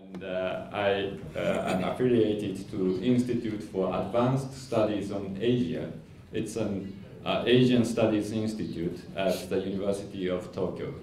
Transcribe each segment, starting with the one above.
and uh, I uh, am affiliated to Institute for Advanced Studies on Asia. It's an uh, Asian Studies Institute at the University of Tokyo.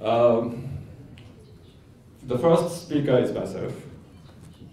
Um, the first speaker is myself,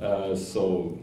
uh, so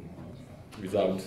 without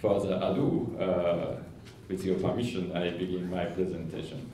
further ado, uh, with your permission, I begin my presentation.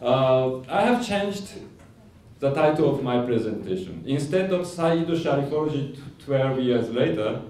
Uh, I have changed the title of my presentation. Instead of Sayyid Sharifology 12 years later,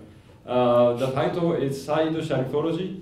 uh, the title is Sayyid Sharifology,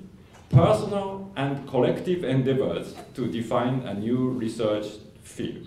Personal and Collective Endeavors to Define a New Research Field.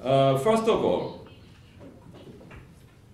Uh, first of all,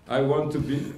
I want to be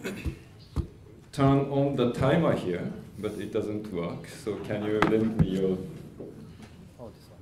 turn on the timer here, but it doesn't work. So can you lend me your?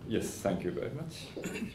Yes, thank you very much.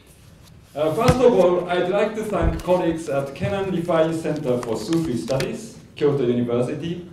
Uh, first of all, I'd like to thank colleagues at Kenan Rifai Center for Sufi Studies, Kyoto University,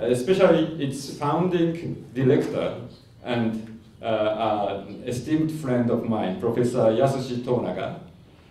uh, especially its founding director and uh, esteemed friend of mine, Professor Yasushi Tonaga,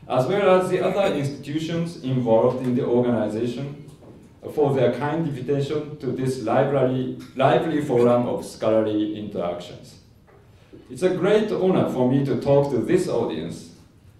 as well as the other institutions involved in the organization for their kind invitation to this lively, lively forum of scholarly interactions. It's a great honor for me to talk to this audience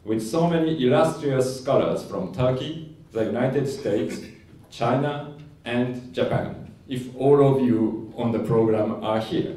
with so many illustrious scholars from Turkey, the United States, China, and Japan, if all of you on the program are here.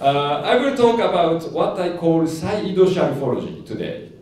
Uh, I will talk about what I call Sharifology today,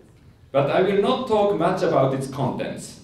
but I will not talk much about its contents.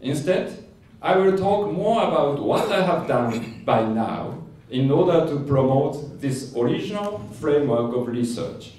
Instead, I will talk more about what I have done by now in order to promote this original framework of research.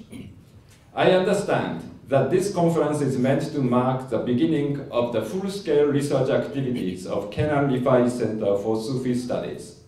I understand that this conference is meant to mark the beginning of the full-scale research activities of Kenan Rifai Center for Sufi Studies.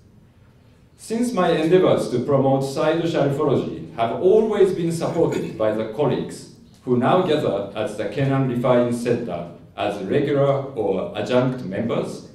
Since my endeavors to promote Sayyid Sharifology have always been supported by the colleagues who now gather at the Kenan Rifai Center as regular or adjunct members,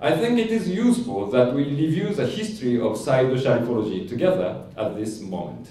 I think it is useful that we review the history of Sayyid Sharifology together at this moment.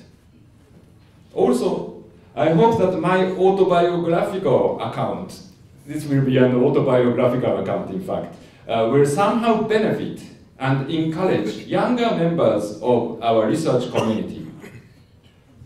Also, I hope that my autobiographical account, this will be an autobiographical account in fact, uh, will somehow benefit and encourage younger members of our research community.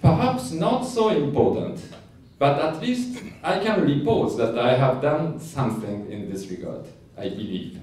Perhaps not so important, but at least I can report that I have done something in this regard, I believe.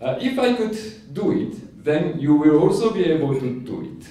Uh, if I could do it, then you will also be able to do it.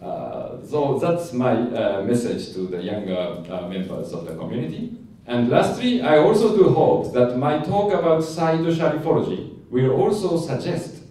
Uh, so that's my uh, message to the younger uh, members of the community. And lastly, I also do hope that my talk about Sayyid Sharifology will also suggest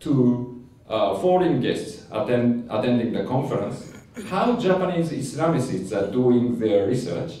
to uh, foreign guests attend, attending the conference how Japanese Islamicists are doing their research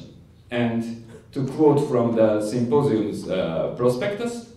and to quote from the symposium's uh, prospectus,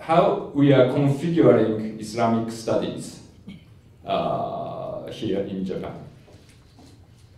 how we are configuring Islamic studies here in Japan.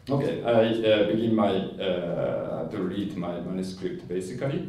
Okay, I uh, begin my, uh, to read my manuscript basically.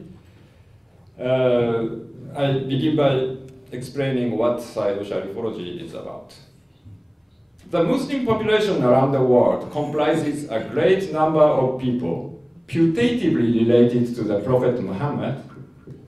Uh, I begin by explaining what Sayyido Sharifology is about. The Muslim population around the world comprises a great number of people putatively related to the Prophet Muhammad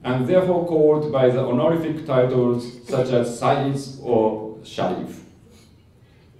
and therefore called by the honorific titles such as Sayyids or Sharif.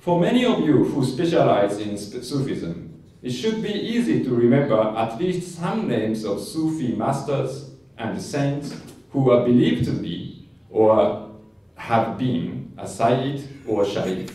For many of you who specialize in Sufism, it should be easy to remember at least some names of Sufi masters and saints who are believed to be or have been a Sayyid or Sharif.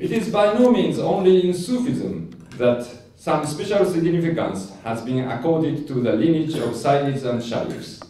It is by no means only in Sufism that some special significance has been accorded to the lineage of Sayyids and Sharifs.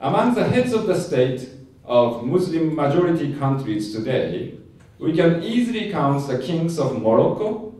Among the heads of the state of Muslim majority countries today, we can easily count the kings of Morocco,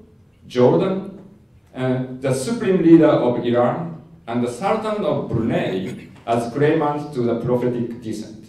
Jordan, and the supreme leader of Iran, and the Sultan of Brunei as claimants to the prophetic descent.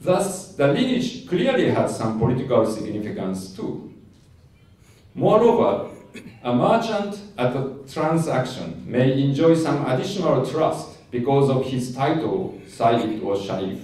Thus, the lineage clearly has some political significance too. Moreover, a merchant at a transaction may enjoy some additional trust because of his title, Sayyid or Sharif,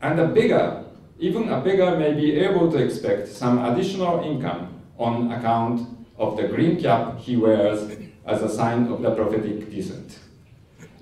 and a beggar even a beggar may be able to expect some additional income on account of the green cap he wears as a sign of the prophetic descent.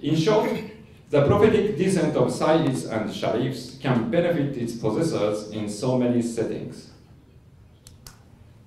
In short, the prophetic descent of Sayyids and Sharifs can benefit its possessors in so many settings.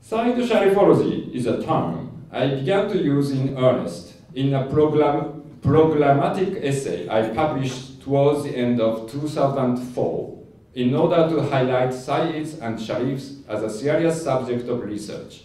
Sayyid Sharifology is a term I began to use in earnest in a program, programmatic essay I published towards the end of 2004 in order to highlight Sayyids and Sharifs as a serious subject of research.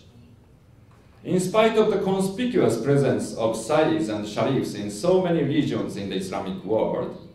In spite of the conspicuous presence of Sayyids and Sharifs in so many regions in the Islamic world,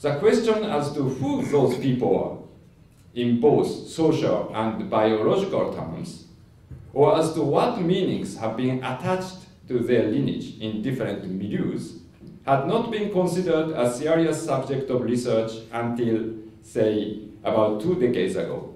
the question as to who those people are, in both social and biological terms, or as to what meanings have been attached to their lineage in different milieux, had not been considered a serious subject of research until, say, about two decades ago.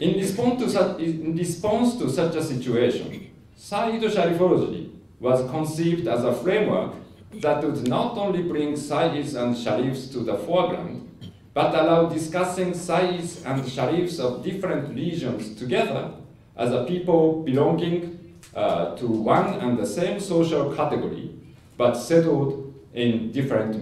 In response to such, in response to such a situation, Sharifology was conceived as a framework that would not only bring Sayyids and Sharifs to the foreground, but allow discussing Sayyids and Sharifs of different regions together as a people belonging uh, to one and the same social category, but settled in different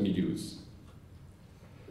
milieus.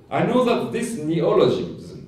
I know that this neologism,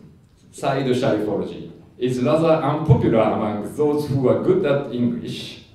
Sayyid Sharifology, is rather unpopular among those who are good at English.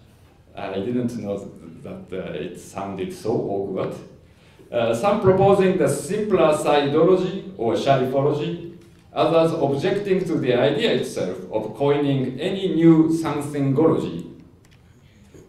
I didn't know that, that uh, it sounded so awkward. Uh, some proposing the simpler Sayyidology or Sharifology, others objecting to the idea itself of coining any new somethingology.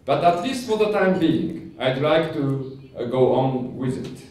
But at least for the time being, I'd like to uh, go on with it.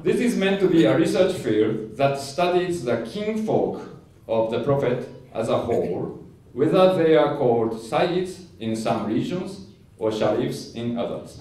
This is meant to be a research field that studies the kinfolk of the Prophet as a whole, whether they are called Sayyids in some regions or Sharifs in others.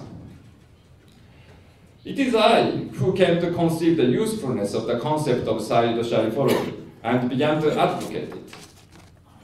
It is I who came to conceive the usefulness of the concept of Sayyid Sharifology and began to advocate it.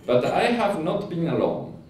But I have not been alone.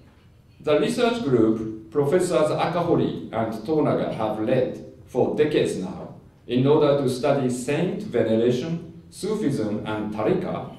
The research group Professors Akahori and Tonaga have led for decades now in order to study saint veneration, Sufism, and Tariqa,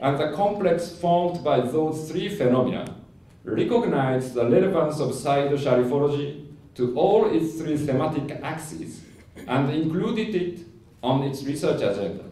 and the complex formed by those three phenomena, recognize the relevance of Sayyid Sharifology to all its three thematic axes, and included it on its research agenda.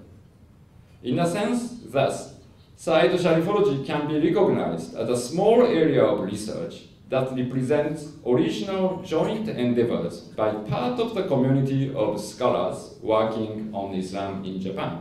In a sense, thus, Sayyid Sharifology can be recognized as a small area of research that represents original joint endeavors by part of the community of scholars working on Islam in Japan.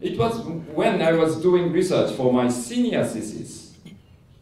It was when I was doing research for my senior thesis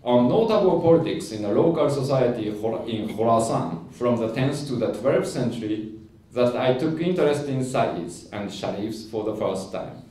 on notable politics in a local society in Khorasan from the 10th to the 12th century that I took interest in Sayyids and Sharifs for the first time.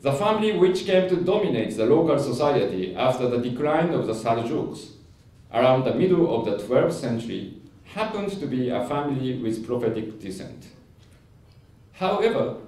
The family which came to dominate the local society after the decline of the Seljuks around the middle of the 12th century happened to be a family with prophetic descent. However,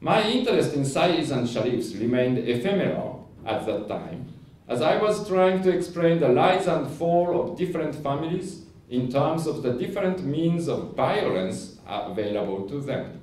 my interest in Sayyids and Sharifs remained ephemeral at that time, as I was trying to explain the rise and fall of different families in terms of the different means of violence available to them.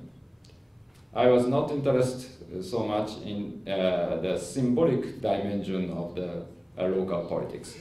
I was not interested so much in uh, the symbolic dimension of the uh, local politics.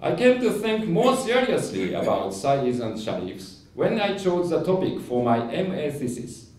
I came to think more seriously about Sayyids and Sharifs when I chose the topic for my MA thesis.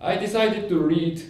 I decided to read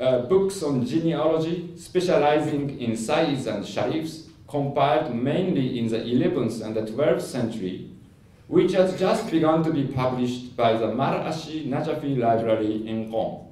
uh, books on genealogy specializing in Sayyids and Sharifs compiled mainly in the 11th and the 12th century, which has just begun to be published by the Marashi Najafi Library in Qom.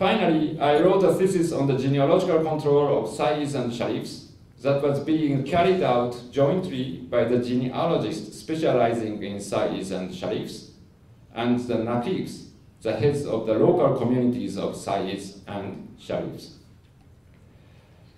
Finally, I wrote a thesis on the genealogical control of Sayyids and Sharifs that was being carried out jointly by the genealogists specializing in Sayyids and Sharifs and the Naqibs, the heads of the local communities of Sayyids and Sharifs.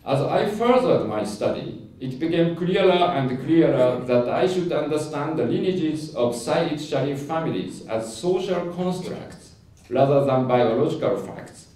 As I furthered my study, it became clearer and clearer that I should understand the lineages of Sayyid Sharif families as social constructs rather than biological facts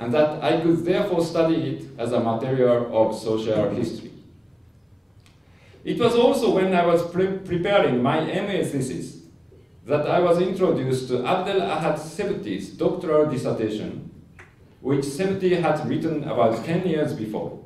and that I could therefore study it as a material of social history. It was also when I was pre preparing my MA thesis that I was introduced to Abdel Ahad Sebti's doctoral dissertation, which Sebti had written about 10 years before.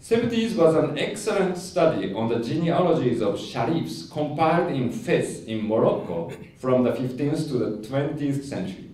Sebti's was an excellent study on the genealogies of sharifs compiled in Fez in Morocco from the 15th to the 20th century.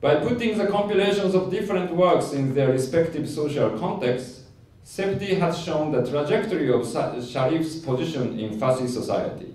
By putting the compilations of different works in their respective social contexts, Sebti has shown the trajectory of Sharif's position in Fasi society.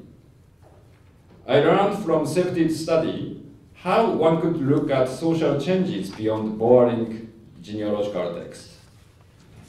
I learned from Sebti's study how one could look at social changes beyond boring genealogical text.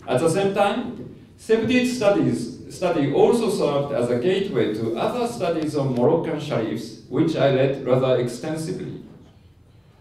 At the same time, Sebti's studies study also served as a gateway to other studies on Moroccan Sharifs, which I read rather extensively.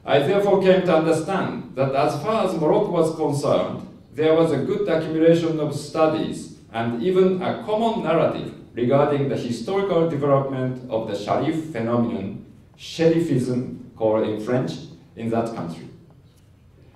I therefore came to understand that as far as Morocco was concerned, there was a good accumulation of studies and even a common narrative regarding the historical development of the Sharif phenomenon, Sharifism called in French, in that country.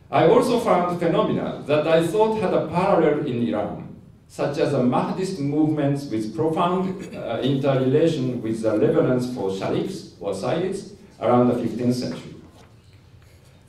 I also found phenomena that I thought had a parallel in Iran, such as the Mahdist movements with profound uh, interrelation with the reverence for Sharifs or Sayyids around the 15th century.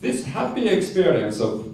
This happy experience of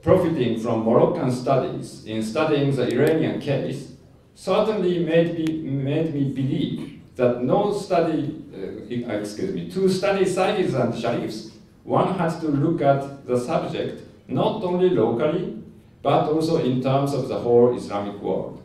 profiting from Moroccan studies in studying the Iranian case certainly made me, made me believe that no study, uh, excuse me, to study Sayyids and Sharifs, one has to look at the subject not only locally, but also in terms of the whole Islamic world.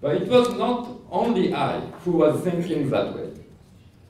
But it was not only I who was thinking that way.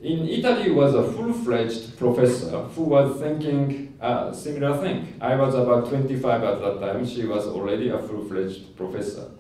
In Italy was a full-fledged professor who was thinking a similar thing. I was about 25 at that time, she was already a full-fledged professor.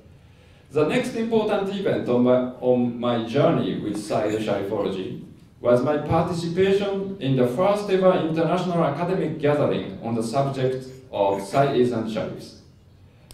The next important event on my, on my journey with Sayyid Sharifology was my participation in the first ever international academic gathering on the subject of Sayyids and Sharifs.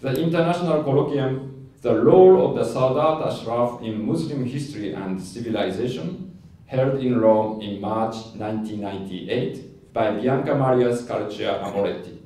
The international colloquium, The Role of the Sadat Ashraf in Muslim History and Civilization, held in Rome in March 1998 by Bianca Maria Scarcia Amoretti.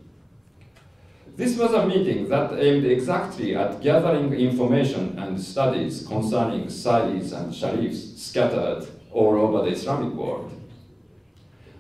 This was a meeting that aimed exactly at gathering information and studies concerning Sayyids and Sharifs scattered all over the Islamic world.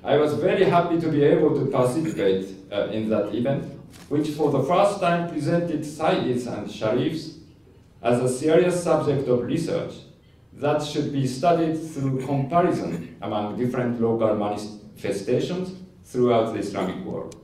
I was very happy to be able to participate uh, in that event, which for the first time presented Sayyids and Sharifs as a serious subject of research that should be studied through comparison among different local manifestations throughout the Islamic world.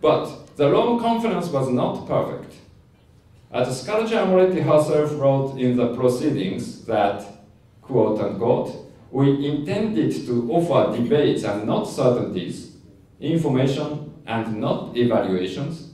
But the Rome conference was not perfect. As Scarcia Amoretti herself wrote in the proceedings that, quote unquote, we intended to offer debates and not certainties, information and not evaluations,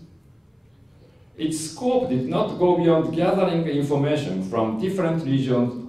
its scope did not go beyond gathering information from different regions,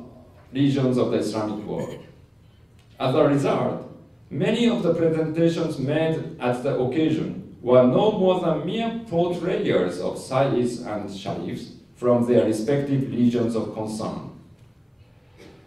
regions of the Islamic world. As a result, many of the presentations made at the occasion were no more than mere portrayals of Sayyids and Sharifs from their respective regions of concern.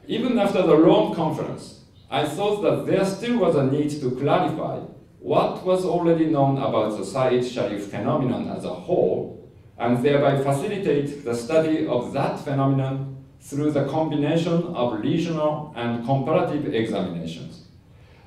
Even after the Rome conference, I thought that there still was a need to clarify what was already known about the Sayyid Sharif phenomenon as a whole and thereby facilitate the study of that phenomenon through the combination of regional and comparative examinations.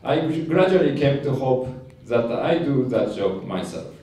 I gradually came to hope that I do that job myself.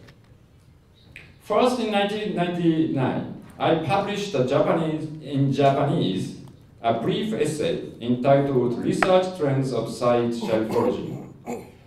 First in 1999, I published Japanese, in Japanese a brief essay entitled Research Trends of Sayyid Sharifology,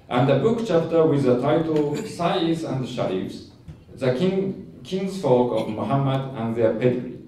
and a book chapter with the title Sayyids and Sharifs, the King kinsfolk of Muhammad and their pedigree.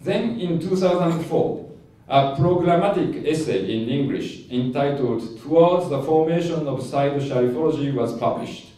Then in 2004, a programmatic essay in English entitled Towards the Formation of Sayyid Sharifology was published.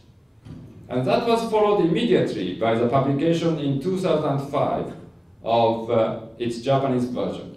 And that was followed immediately by the publication in 2005 of uh, its Japanese version.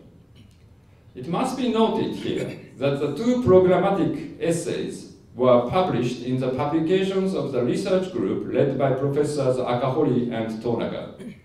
It must be noted here that the two programmatic essays were published in the publications of the research group led by Professors Akahori and Tonaga.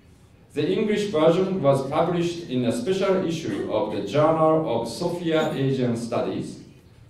The English version was published in a special issue of the Journal of Sophia Asian Studies,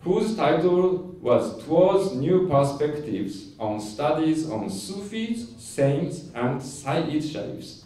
whose title was Towards New Perspectives on Studies on Sufis, Saints, and Sayyid Sharifs.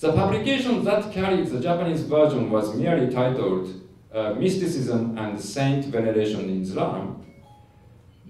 The publication that carried the Japanese version was merely titled uh, Mysticism and Saint Veneration in Islam,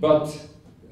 but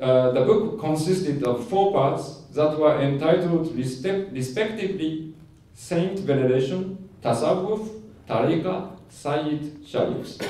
uh, the book consisted of four parts that were entitled respectively Saint Veneration, Tasawwuf, Tariqa, Sayyid Sharifs.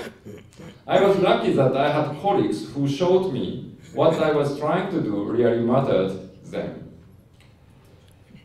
I was lucky that I had colleagues who showed me what I was trying to do really mattered then.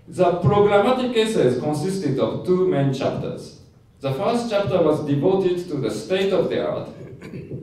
The programmatic essays consisted of two main chapters. The first chapter was devoted to the state of the art.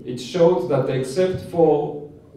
It showed that except for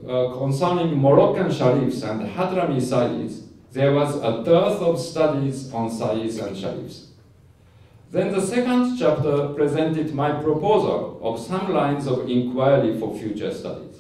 Uh, concerning Moroccan Sharifs and Hadrami Sayyids, there was a dearth of studies on Sayyids and Sharifs. Then the second chapter presented my proposal of some lines of inquiry for future studies.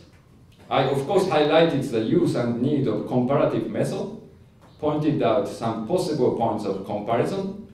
I of course highlighted the use and need of comparative method, pointed out some possible points of comparison,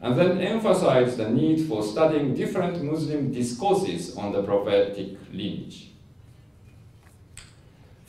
and then emphasized the need for studying different Muslim discourses on the prophetic lineage.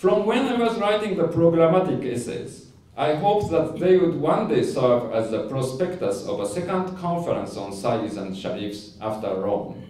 From when I was writing the programmatic essays, I hoped that they would one day serve as the prospectus of a second conference on Sayyids and Sharifs after Rome,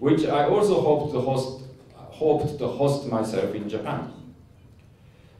which I also hoped to host, hoped to host myself in Japan.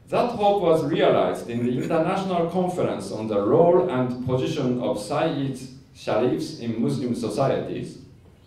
That hope was realized in the International Conference on the Role and Position of Sayyids Sharifs in Muslim Societies,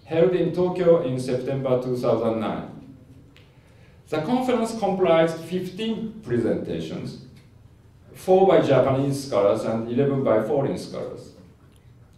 held in Tokyo in September 2009. The conference comprised 15 presentations, 4 by Japanese scholars and 11 by foreign scholars.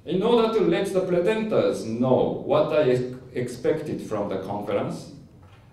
In order to let the presenters know what I expected from the conference,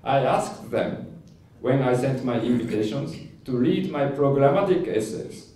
I asked them, when I sent my invitations, to read my programmatic essays.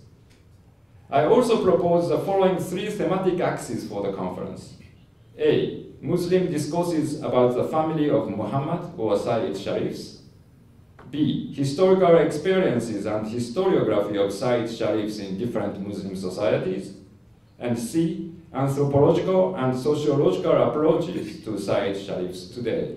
I also proposed the following three thematic axes for the conference. A. Muslim discourses about the family of Muhammad or Sayyid Sharifs. B. Historical experiences and historiography of Sayyid Sharifs in different Muslim societies. And C. Anthropological and sociological approaches to Sayyid Sharifs today.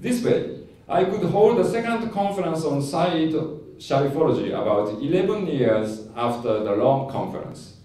This way, I could hold a second conference on Sayyid Sharifology about 11 years after the Rome conference.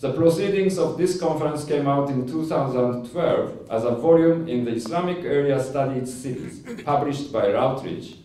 The proceedings of this conference came out in 2012 as a volume in the Islamic Area Studies series, published by Routledge.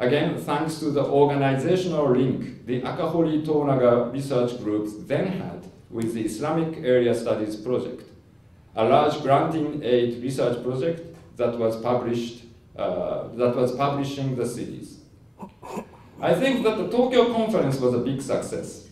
Again, thanks to the organizational link the Akahori Tonaga research group then had with the Islamic Area Studies project, a large granting aid research project that was published, uh, that was publishing the series. I think that the Tokyo conference was a big success.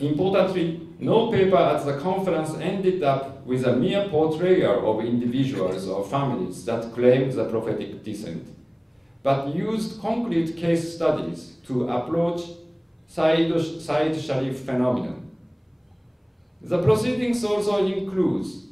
Importantly, no paper at the conference ended up with a mere portrayal of individuals or families that claimed the prophetic descent, but used concrete case studies to approach Sayyid, Sayyid Sharif phenomenon. The proceedings also includes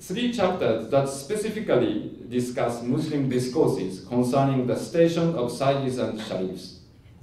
three chapters that specifically discuss Muslim discourses concerning the station of Sayyids and Sharifs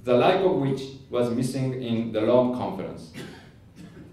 the like of which was missing in the Rome conference.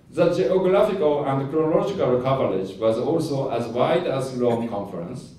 The geographical and chronological coverage was also as wide as Rome conference,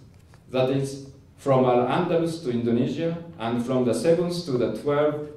that is, from Al-Andalus to Indonesia and from the 7th to the 12th,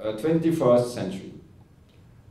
uh, 21st century.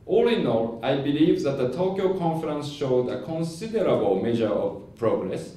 All in all, I believe that the Tokyo conference showed a considerable measure of progress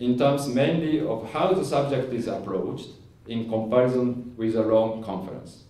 in terms mainly of how the subject is approached in comparison with the Rome conference.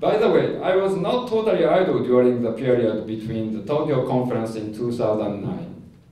By the way, I was not totally idle during the period between the Tokyo conference in 2009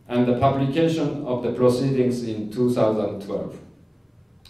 and the publication of the proceedings in 2012.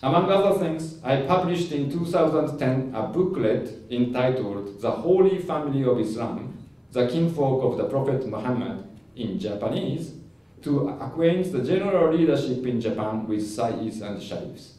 Among other things, I published in 2010 a booklet entitled The Holy Family of Islam, the Kinfolk of the Prophet Muhammad in Japanese, to acquaint the general leadership in Japan with Sayyids and Sharifs.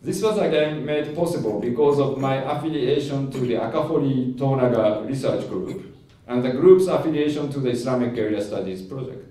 This was again made possible because of my affiliation to the Akahori Tonaga Research Group and the group's affiliation to the Islamic Area Studies Project.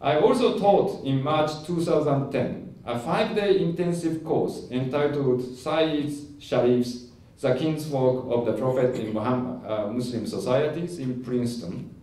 I also taught in March 2010 a five-day intensive course entitled Sayyids, Sharifs, the Kinsfolk of the Prophet in Muhammad, uh, Muslim Societies in Princeton.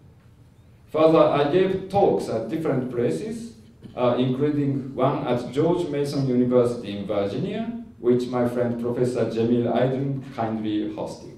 Further, I gave talks at different places uh, including one at George Mason University in Virginia, which my friend Professor Cemil Aydin kindly hosted.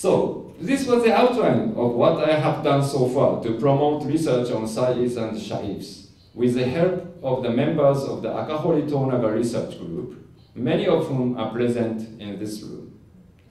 So, this was the outline of what I have done so far to promote research on Sayyids and Sharifs. with the help of the members of the Akahori Tonaga Research Group, many of whom are present in this room.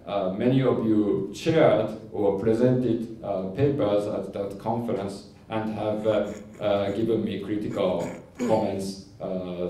Uh, many of you chaired or presented uh, papers at that conference and have uh, uh given me critical comments uh,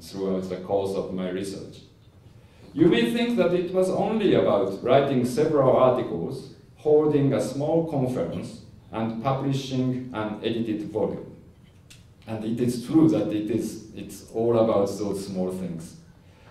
throughout the course of my research. You may think that it was only about writing several articles, holding a small conference, and publishing an edited volume. And it is true that it is, it's all about those small things.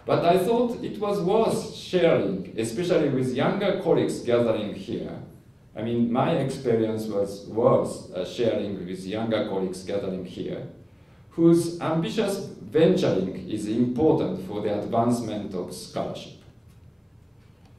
But I thought it was worth sharing, especially with younger colleagues gathering here. I mean, my experience was worth uh, sharing with younger colleagues gathering here, whose ambitious venturing is important for the advancement of scholarship.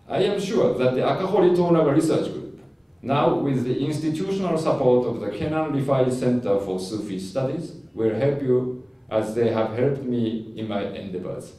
I am sure that the Akahori Tonaga Research Group, now with the institutional support of the Kenan Rifai Center for Sufi Studies, will help you as they have helped me in my endeavors.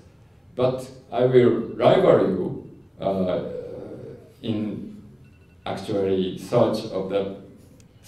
But I will rival you uh, in actually search of the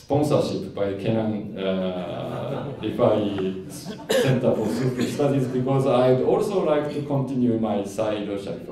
sponsorship by Kenan uh, Rifai Center for Sufi Studies because I'd also like to continue my side research.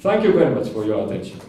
Thank you very much for your attention.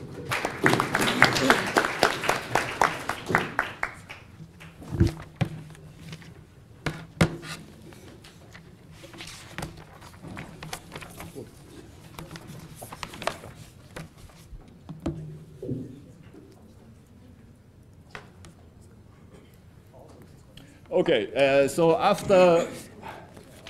Okay, uh, so after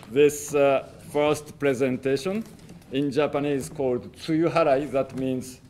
this uh, first presentation, in Japanese called tsuyuharai, that means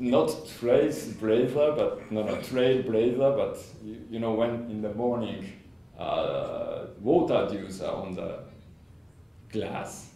not trace blazer, but no, no, trail blazer, but you, you, know when in the morning uh, water dews are on the glass,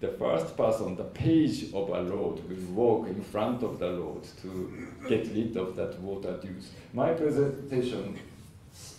the first person, the page of a road, will walk in front of the road to get rid of that water dews. My presentation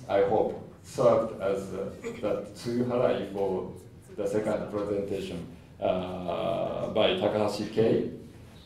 I hope, served as uh, that Tsuyuharai for the second presentation uh, by Takahashi Kei,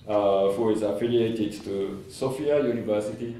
uh, who is affiliated to Sophia University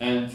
and,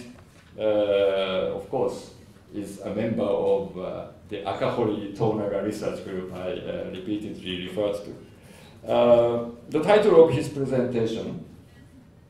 uh, of course, is a member of uh, the Akahori Tonaga Research Group I uh, repeatedly referred to. the title of his presentation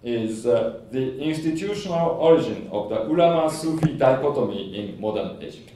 is uh, the institutional origin of the ulama Sufi dichotomy in modern Egypt.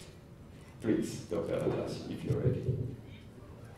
Please, Dr. Adachi, if you're ready.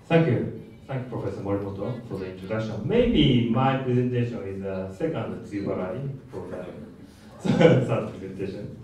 Thank you. Thank you, Professor Morimoto, for the introduction. Maybe my presentation is the second Tsuyuharai for the third presentation.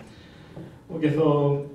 Okay, so,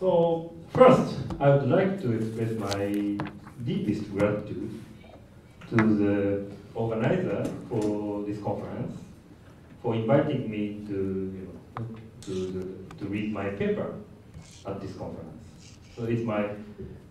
so first, I would like to express my deepest gratitude to the organizer for this conference for inviting me to, you know, to, to read my paper at this conference. So it's my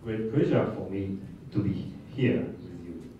great pleasure for me to be here with you.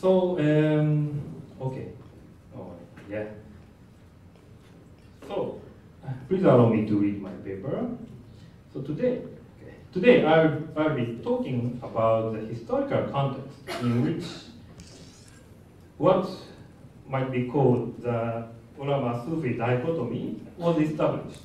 So, um, okay. Oh, yeah. So, please allow me to read my paper. So today, Today, I'll, be talking about the historical context in which what might be called the Ulama-Sufi dichotomy was established.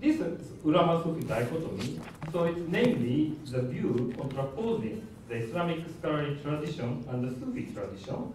This Ulama-Sufi dichotomy, so it's namely the view contraposing the Islamic scholarly tradition and the Sufi tradition,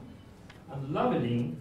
and labeling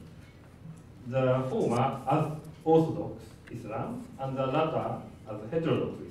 the former as Orthodox Islam and the latter as heterodox.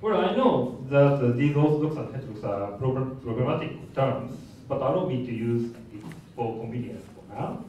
Well, I know that uh, these orthodox and heterodox are problematic terms, but allow me to use it for convenience for now.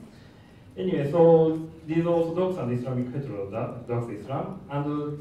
Anyway, so these orthodox and Islamic heterodox Islam, and uh,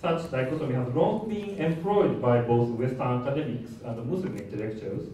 such dichotomy has long been employed by both Western academics and Muslim intellectuals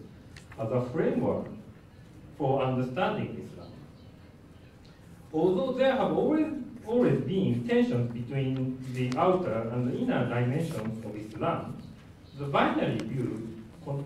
as a framework for understanding Islam. Although there have always always been tensions between the outer and the inner dimensions of Islam, the binary view con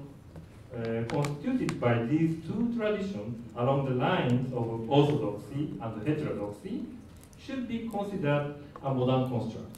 uh, constituted by these two traditions along the lines of orthodoxy and heterodoxy should be considered a modern construct.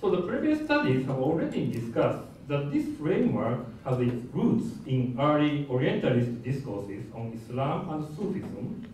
So the previous studies have already discussed that this framework has its roots in early Orientalist discourses on Islam and Sufism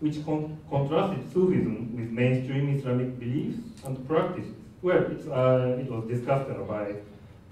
which con contrasted Sufism with mainstream Islamic beliefs and practices. Well, uh, it was discussed by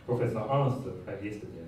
Professor Ernst yesterday.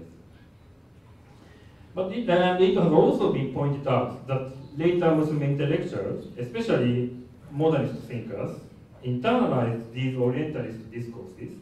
But it, and it has also been pointed out that later Muslim intellectuals, especially modernist thinkers, internalized these Orientalist discourses,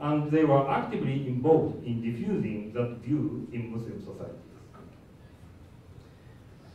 and they were actively involved in diffusing that view in Muslim societies.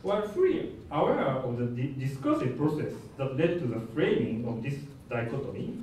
While fully aware of the discursive process that led to the framing of this dichotomy,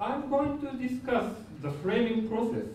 I'm going to discuss the framing process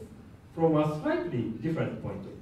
from a slightly different point of view.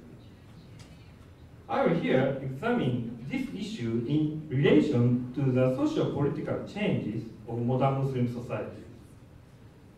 I will here examine this issue in relation to the socio-political changes of modern Muslim society.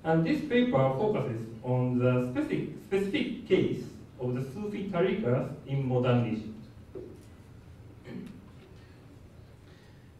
And this paper focuses on the specific, specific case of the Sufi tariqas in modern Egypt.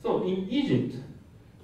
So in Egypt,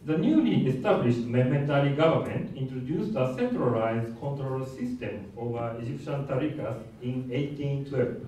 the newly established Mehmet government introduced a centralized control system over Egyptian tariqas in 1812.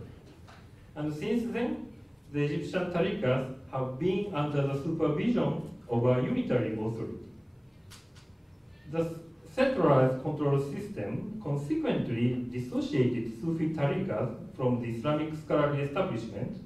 And since then, the Egyptian tariqas have been under the supervision of a unitary authority. The centralized control system consequently dissociated Sufi tariqas from the Islamic scholarly establishment,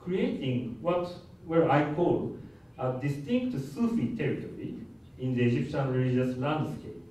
creating what where I call a distinct Sufi territory in the Egyptian religious landscape.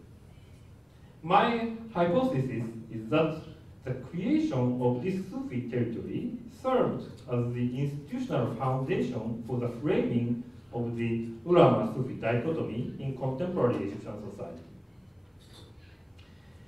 My hypothesis is that the creation of this Sufi territory served as the institutional foundation for the framing of the ulama-Sufi dichotomy in contemporary Egyptian society.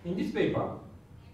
In this paper,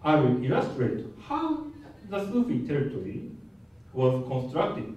I will illustrate how the Sufi territory was constructed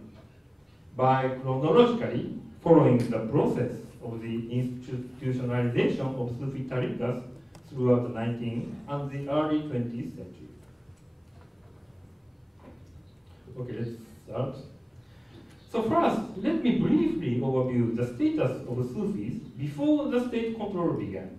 by chronologically following the process of the institutionalization of Sufi tariqas throughout the 19th and the early 20th century. Okay, let's start. So first, let me briefly overview the status of the Sufis before the state control began.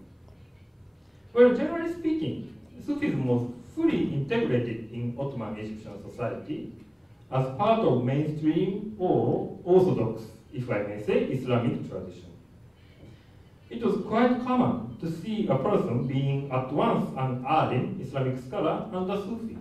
Well, generally speaking, Sufism was fully integrated in Ottoman Egyptian society as part of mainstream or orthodox, if I may say, Islamic tradition. It was quite common to see a person being at once an alim, Islamic scholar, and a Sufi.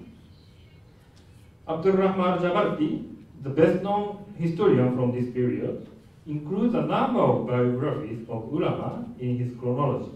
Abdul Rahman Jabarti, the best-known historian from this period, includes a number of biographies of ulama in his chronology.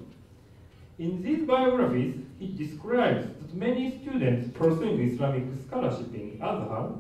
In these biographies, he describes that many students pursuing Islamic scholarship in Azhar,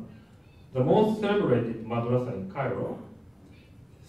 the most celebrated madrasa in Cairo,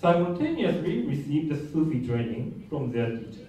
simultaneously received the Sufi training from their teachers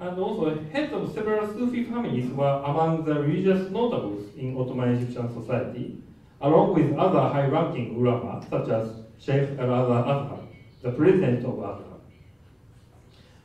and also heads of several Sufi families were among the religious notables in Ottoman Egyptian society, along with other high-ranking ulama such as Sheikh al-Azhar Azhar, the president of Azhar.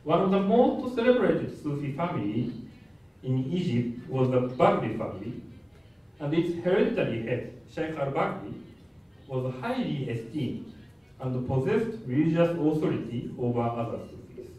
One of the most celebrated Sufi families in Egypt was the Bakri family, and its hereditary head, Sheikh al-Bakri, was highly esteemed and possessed religious authority over other Sufis.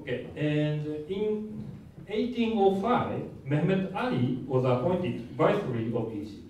Okay, and in 1805, Mehmet Ali was appointed Viceroy of Egypt.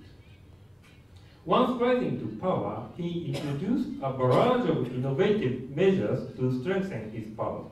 Once rising to power, he introduced a barrage of innovative measures to strengthen his power.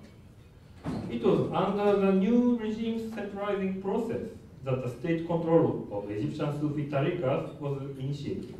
It was under the new regime's centralizing process that the state control of Egyptian Sufi tariqas was initiated.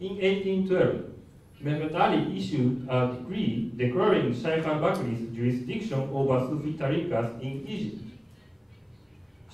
In 1812, Mehmet Ali issued a decree declaring Sheikh al-Bakri's jurisdiction over Sufi tariqas in Egypt.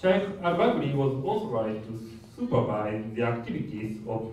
Sheikh al-Bakri was authorized to supervise the activities of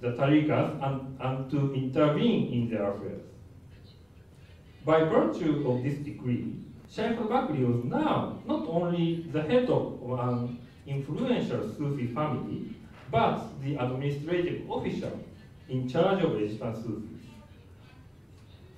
the tariqas and, and to intervene in their affairs. By virtue of this decree, Sheikh al-Bakri was now not only the head of an influential Sufi family, but the administrative official in charge of Egyptian Sufis.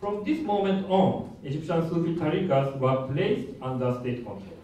From this moment on, Egyptian Sufi tariqas were placed under state control.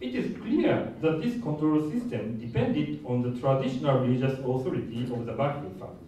It is clear that this control system depended on the traditional religious authority of the Bakri family.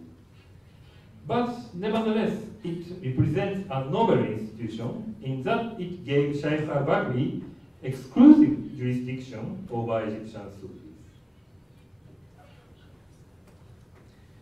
But nevertheless, it represents a noble institution in that it gave Sheikh al-Bakri exclusive jurisdiction over Egyptian Sufis.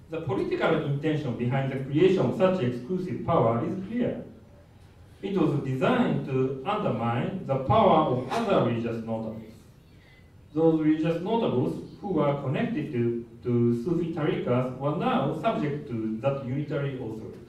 The political intention behind the creation of such exclusive power is clear. It was designed to undermine the power of other religious notables. Those religious notables who were connected to, to Sufi tariqas were now subject to that unitary authority.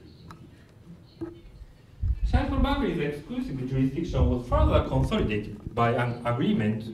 Shaykh al-Bakri's exclusive jurisdiction was further consolidated by an agreement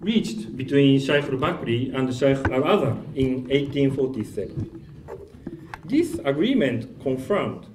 reached between Shaykh al-Bakri and Shaykh al-Azhar in 1847. This agreement confirmed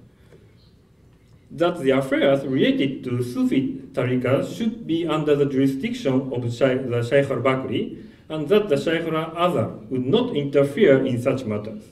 that the affairs related to Sufi tariqas should be under the jurisdiction of the Shaykh al-Bakri and that the Shaykh al-Azhar would not interfere in such matters.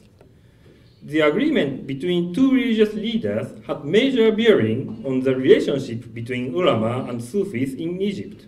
The agreement between two religious leaders had major bearing on the relationship between ulama and Sufis in Egypt.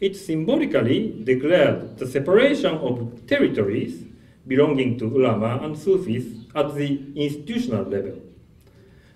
It symbolically declared the separation of territories belonging to ulama and Sufis at the institutional level.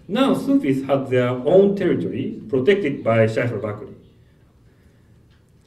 Now Sufis had their own territory protected by Shaykh al-Bakri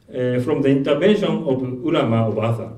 uh, from the intervention of ulama of Azhar.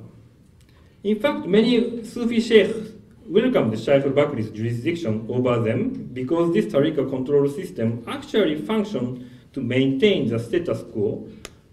In fact, many Sufi sheikhs welcomed Shaykh al-Bakri's jurisdiction over them because this tariqa control system actually functioned to maintain the status quo,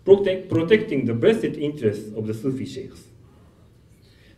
protect, protecting the vested interests of the Sufi sheikhs.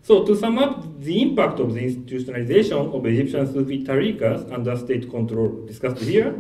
So to sum up the impact of the institutionalization of Egyptian Sufi tariqas under state control discussed here,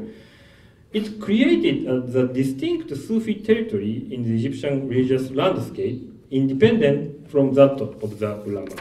it created uh, the distinct Sufi territory in the Egyptian religious landscape, independent from that of the ulama.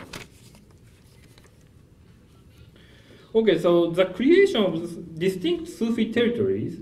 Okay, so the creation of distinct Sufi territories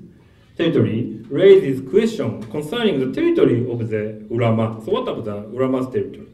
territory raises question concerning the territory of the ulama. So what about the ulama's territory?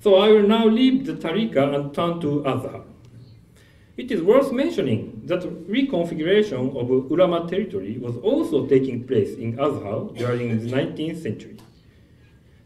So I will now leave the tariqa and turn to Azhar. It is worth mentioning that reconfiguration of ulama territory was also taking place in Azhar during the 19th century.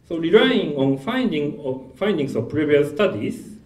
So relying on finding of, findings of previous studies,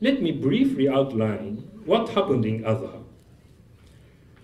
let me briefly outline what happened in Azhar.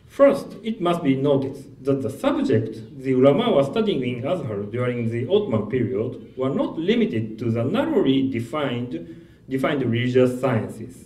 First, it must be noted that the subject the ulama were studying in Azhar during the Ottoman period were not limited to the narrowly defined, defined religious sciences.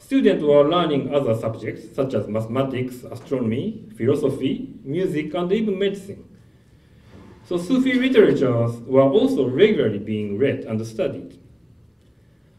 Students were learning other subjects such as mathematics, astronomy, philosophy, music, and even medicine. So Sufi literatures were also regularly being read and studied.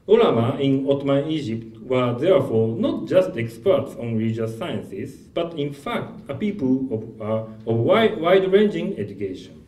Ulama in Ottoman Egypt were therefore not just experts on religious sciences, but in fact a people of, uh, of wide, wide-ranging education.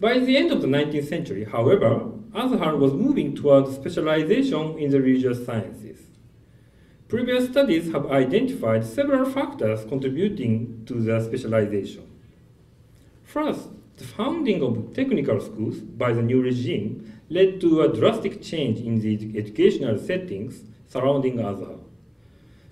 By the end of the 19th century, however, Azhar was moving towards specialization in the religious sciences. Previous studies have identified several factors contributing to the specialization. First, the founding of technical schools by the new regime led to a drastic change in the educational settings surrounding Azhar.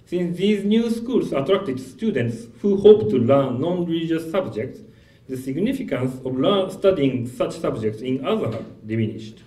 Since these new schools attracted students who hoped to learn non-religious subjects, the significance of studying such subjects in Azhar diminished.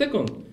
Second,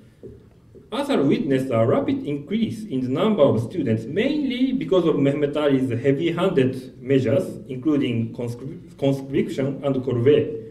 Azhar witnessed a rapid increase in the number of students, mainly because of Mehmet Ali's heavy-handed measures, including conscription and corvée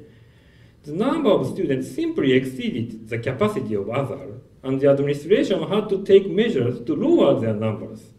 the number of students simply exceeded the capacity of Azhar, and the administration had to take measures to lower their numbers.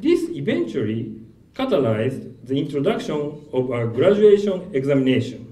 This eventually catalyzed the introduction of a graduation examination.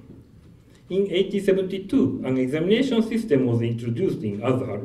In 1872, an examination system was introduced in Azhar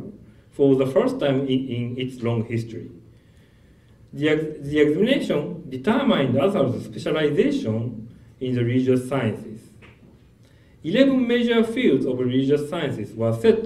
for the first time in, in its long history. The, the examination determined Azhar's specialization in the religious sciences. 11 major fields of religious sciences were set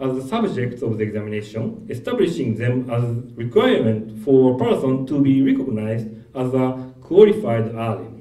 as the subjects of the examination, establishing them as requirement for a person to be recognized as a qualified alim.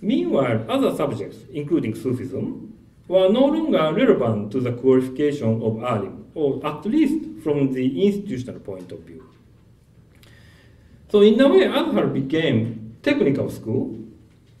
Meanwhile, other subjects, including Sufism, were no longer relevant to the qualification of alim, or at least from the institutional point of view. So in a way, Azhar became technical school,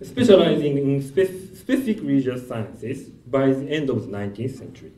specializing in specific specific religious sciences by the end of the 19th century.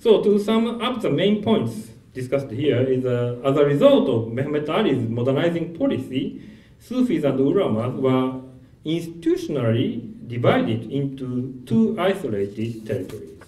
So to sum up the main points discussed here is uh, as a result of Mehmet Ali's modernizing policy, Sufis and ulamas were institutionally divided into two isolated territories.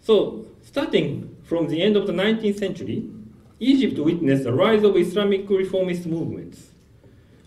So, starting from the end of the 19th century, Egypt witnessed the rise of Islamic reformist movements.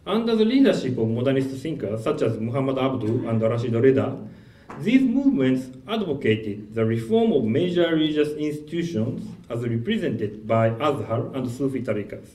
Under the leadership of modernist thinkers such as Muhammad Abduh and Rashid Reda, these movements advocated the reform of major religious institutions as represented by Azhar and Sufi tariqas.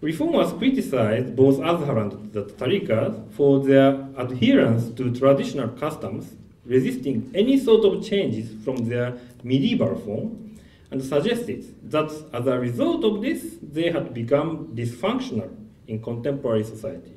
Reformers criticized both Azhar and the tariqas for their adherence to traditional customs, resisting any sort of changes from their medieval form, and suggested that as a result of this, they had become dysfunctional in contemporary society.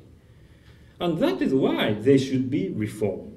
And that is why they should be reformed.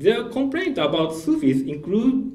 Their complaint about Sufis include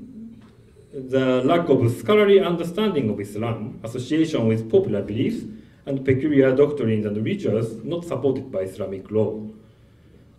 the lack of scholarly understanding of Islam, association with popular beliefs, and peculiar doctrines and rituals not supported by Islamic law.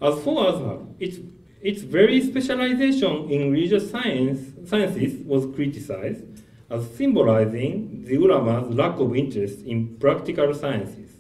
As for Azhar, its, its very specialization in religious science, sciences was criticized as symbolizing the ulama's lack of interest in practical sciences.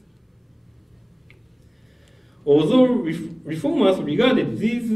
Although reformers regarded these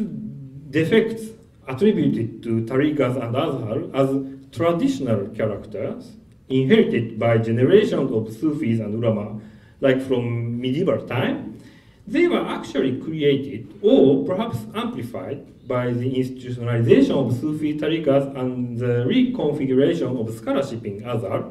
defects attributed to Tariqas and Azhar as traditional characters inherited by generations of Sufis and ulama, like from medieval time, they were actually created or perhaps amplified by the institutionalization of Sufi tariqas and the reconfiguration of scholarship in Azhar,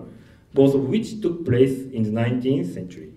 both of which took place in the 19th century.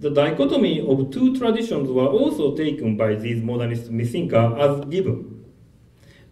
The dichotomy of two traditions were also taken by these modernist thinkers as given.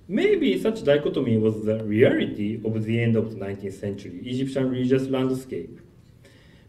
Maybe such dichotomy was the reality of the end of the 19th century Egyptian religious landscape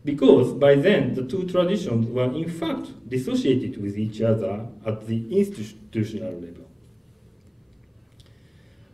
because by then the two traditions were in fact dissociated with each other at the institutional level.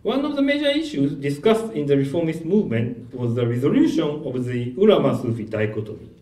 One of the major issues discussed in the reformist movement was the resolution of the ulama-Sufi dichotomy.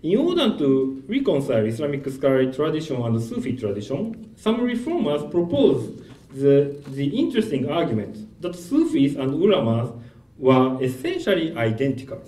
In order to reconcile Islamic scholarly tradition and Sufi tradition, some reformers proposed the, the interesting argument that Sufis and ulamas were essentially identical.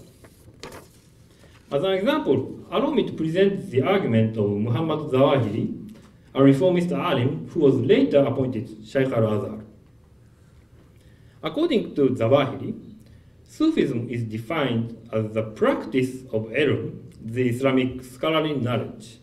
As an example, allow me to present the argument of Muhammad Zawahiri, a reformist alim who was later appointed Shaykh al-Azhar. According to Zawahiri, Sufism is defined as the practice of ilm, the Islamic scholarly knowledge.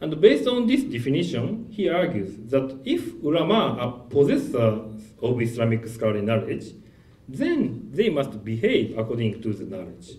And based on this definition, he argues that if ulama are possessors of Islamic scholarly knowledge, then they must behave according to the knowledge.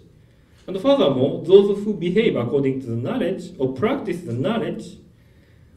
And furthermore, those who behave according to the knowledge or practice the knowledge,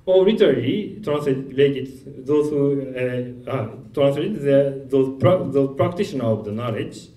or literally translated those who uh, uh, translated the, those, pra those practitioners of the knowledge,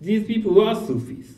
these people are Sufis.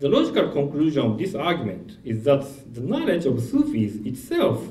The logical conclusion of this argument is that the knowledge of Sufis itself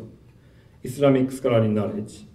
Islamic scholarly knowledge.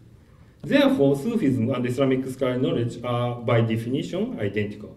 Therefore, Sufism and Islamic scholarly knowledge are by definition identical.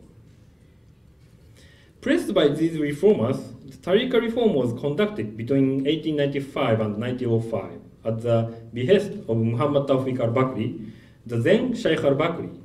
Pressed by these reformers, the Tariqa reform was conducted between 1895 and 1905 at the behest of Muhammad Tawfiq al-Bakri, the then Shaykh al-Bakri.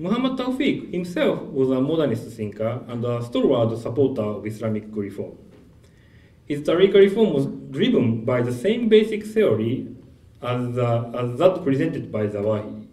Muhammad Tawfiq himself was a modernist thinker and a stalwart supporter of Islamic reform. His Tariqa reform was driven by the same basic theory as, uh, as that presented by Zawahiri.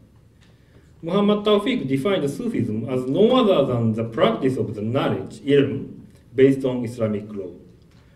Muhammad Tawfiq defined Sufism as no other than the practice of the knowledge, ilm, based on Islamic law,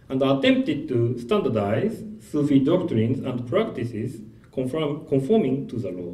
and attempted to standardize Sufi doctrines and practices conform, conforming to the law.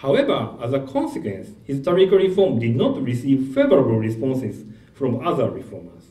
However, as a consequence, his historical reform did not receive favorable responses from other reformers.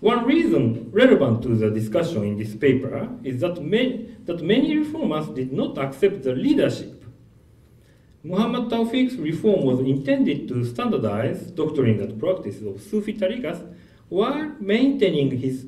One reason relevant to the discussion in this paper is that, may, that many reformers did not accept the leadership Muhammad Tawfiq's reform was intended to standardize doctrine and practice of Sufi tariqas while maintaining his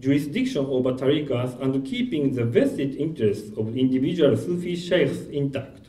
jurisdiction over tariqas and keeping the vested interests of individual Sufi sheikhs intact.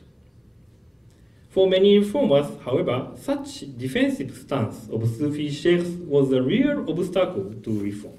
For many reformers, however, such defensive stance of Sufi sheikhs was a real obstacle to reform.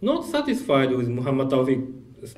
Not satisfied with Muhammad Tawfiq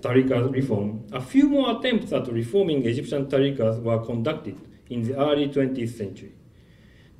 tariqah reform, a few more attempts at reforming Egyptian tariqahs were conducted in the early 20th century.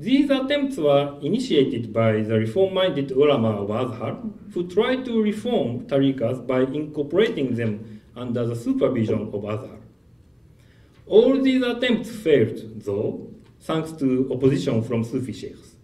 These attempts were initiated by the reform-minded ulama of Azhar, who tried to reform tariqas by incorporating them under the supervision of Azhar. All these attempts failed, though, thanks to opposition from Sufi sheikhs.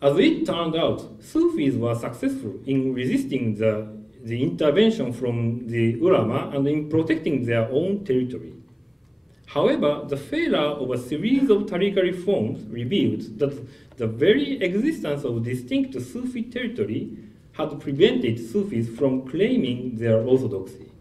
As it turned out, Sufis were successful in resisting the, the intervention from the ulama and in protecting their own territory. However, the failure of a series of tariqa reforms revealed that the very existence of distinct Sufi territory had prevented Sufis from claiming their orthodoxy.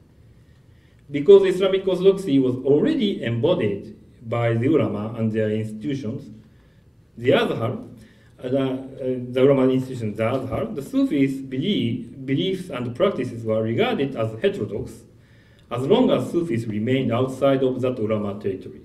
Because Islamic orthodoxy was already embodied by the ulama and their institutions, the Azhar, uh, the, uh, the ulama institutions, the Azhar, the Sufis' belief, beliefs and practices were regarded as heterodox as long as Sufis remained outside of that ulama territory.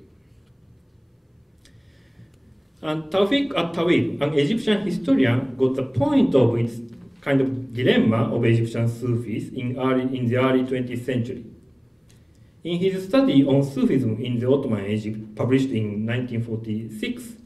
And Tawfiq at-Tawil, an Egyptian historian, got the point of its kind of dilemma of Egyptian Sufis in, early, in the early 20th century. In his study on Sufism in the Ottoman Egypt, published in 1946,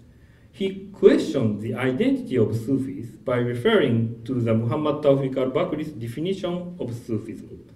he questioned the identity of Sufis by referring to the Muhammad Tawfiq al-Bakri's definition of Sufism.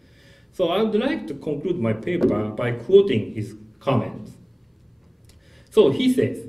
So I would like to conclude my paper by quoting his comments. So he says,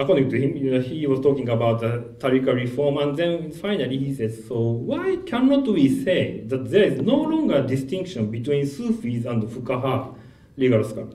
according to him, you know, he was talking about the Tariqa reform, and then finally he says, so why cannot we say that there is no longer distinction between Sufis and Fuqaha, legal scholars?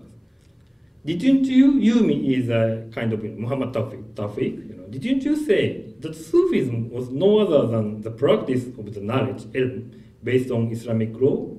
Didn't you, Yumi is a kind of Muhammad Tafiq, Tawfiq you know, didn't you say that Sufism was no other than the practice of the knowledge, ilm, based on Islamic law?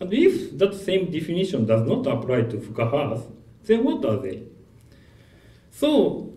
And if that same definition does not apply to fuqahas, then what are they? So,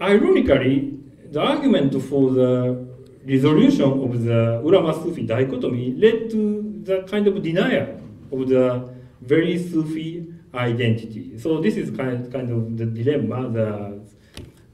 ironically, the argument for the resolution of the ulama-Sufi dichotomy led to the kind of denial of the very Sufi identity. So this is kind, kind of the dilemma that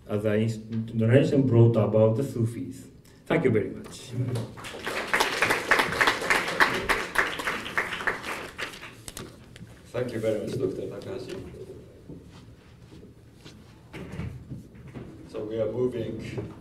as the narration brought about the Sufis. Thank you very much. Thank you very much, Dr. Takahashi. So we are moving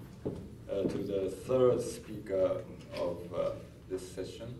uh, to the third speaker of uh, this session,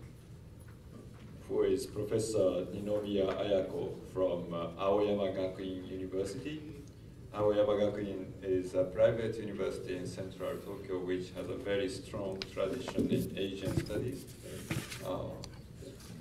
who is Professor Ninomiya Ayako from uh, Aoyama Gakuin University. Aoyama Gakuin is a private university in central Tokyo which has a very strong tradition in Asian studies. Uh,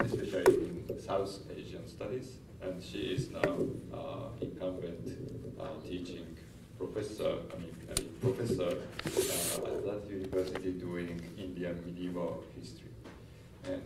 especially in South Asian studies, and she is now uh, incumbent uh, teaching professor, I mean, professor uh, at that university doing Indian medieval history. And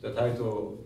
the title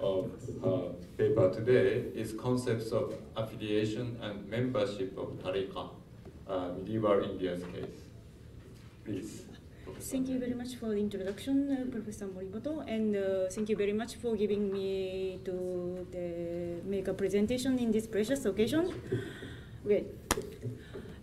of her paper today is Concepts of Affiliation and Membership of Tariqa, uh, Medieval India's Case. Please. Thank you very much for the introduction, uh, Professor Morimoto, and uh, thank you very much for giving me to the, make a presentation in this precious occasion. Okay.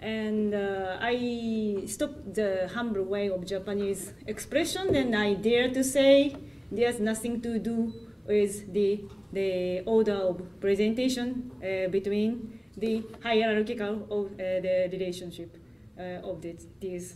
And uh, I stopped the humble way of Japanese expression, and I dare to say there's nothing to do with the the order of presentation uh, between the hierarchical of uh, the relationship uh, of the, these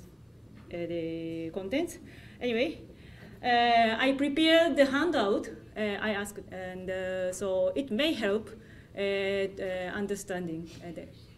uh, the contents. Anyway, uh, I prepared the handout I asked, and so it may help understanding.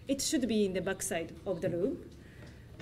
It should be in the back side of the room.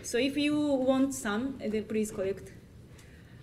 So if you want some, then please collect.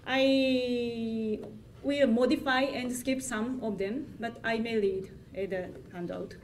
I will modify and skip some of them, but I may read the handout.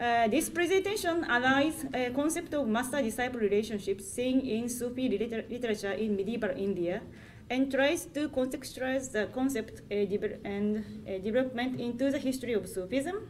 Uh, this presentation allies a concept of master-disciple relationships seen in Sufi liter literature in medieval India and tries to contextualize the concept uh, and uh, development into the history of Sufism.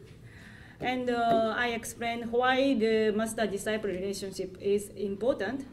And uh, I explain why the master-disciple relationship is important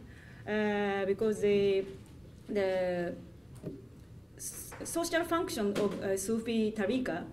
uh, because the, the social function of Sufi tariqa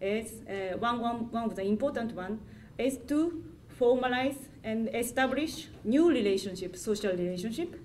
is one, one, one of the important one is to formalize and establish new relationship, social relationship,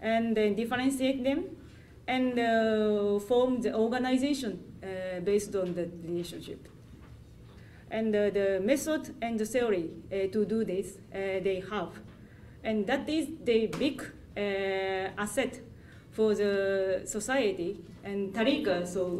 and then differentiate them and uh, form the organization uh, based on the relationship. And uh, the method and the theory uh, to do this uh, they have. And that is the big uh, asset for the society. And Tariqa so,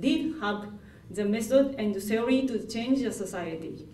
did have the method and the theory to change the society.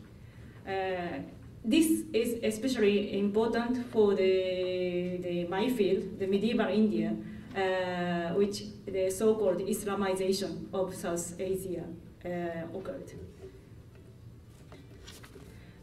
This is especially important for the, the my field, the medieval India, uh, which the so-called Islamization of South Asia uh, occurred.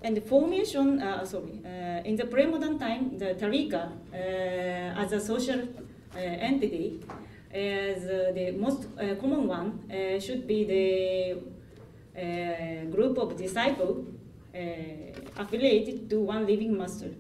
And the formation, uh, sorry, uh, in the pre-modern time, the tariqa uh, as a social uh, entity, as uh, the most uh, common one, uh, should be the uh, group of disciples uh, affiliated to one living master.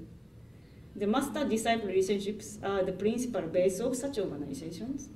The master-disciple relationships are the principal base of such organizations.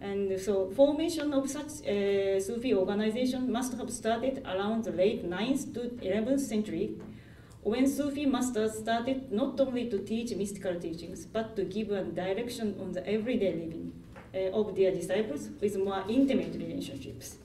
And so formation of such uh, Sufi organization must have started around the late 9th to 11th century when Sufi masters started not only to teach mystical teachings but to give a direction on the everyday living uh, of their disciples with more intimate relationships.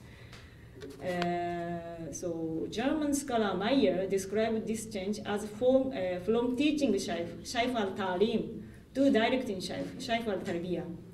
Uh, so German scholar Meier described this change as form, uh, from teaching Shaif, Shaif al-Talim to directing Shaif, Shaif al-Tarbiyah.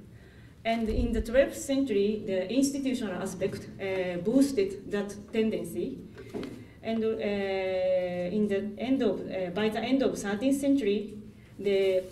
And in the 12th century, the institutional aspect uh, boosted that tendency. And uh, in the end of, uh, by the end of 13th century, the,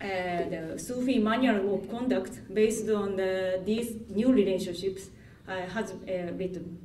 uh, the Sufi manual of conduct based on the, these new relationships uh, has uh, written.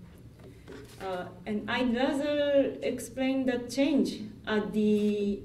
Uh, and I'd rather explain the change at the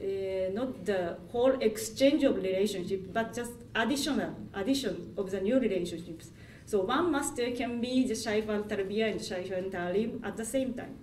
uh, not the whole exchange of relationship, but just additional addition of the new relationships. So one master can be the Shaif al Tarbiyah and Shaif al Talim at the same time.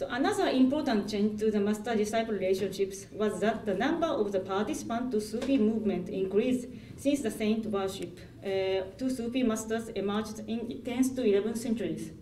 So another important change to the master-disciple relationships was that the number of the participants to Sufi movement increased since the saint worship. Uh, two Sufi masters emerged in 10th to 11th centuries.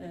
Uh,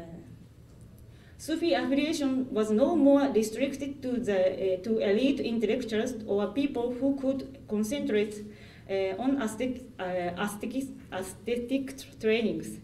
Sufi affiliation was no more restricted to, the, uh, to elite intellectuals or people who could concentrate uh, on aesthetic, uh, aesthetic, aesthetic trainings.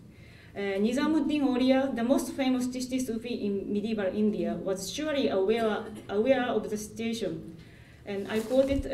Uh, Nizamuddin Aulia, the most famous Chishti Sufi in medieval India, was surely aware, aware of the situation. And I quoted uh,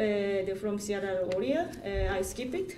the, from Siyar al-Auliya, uh, I skip it.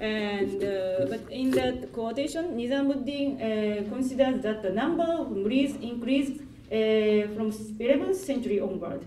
And, uh, but in that quotation, Nizamuddin uh, considers that the number of murids increased uh, from 11th century onward.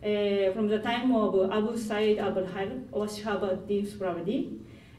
Uh, from the time of Abu Sa'id Abu'l-Khayr or Shahabuddin Suhrawardi,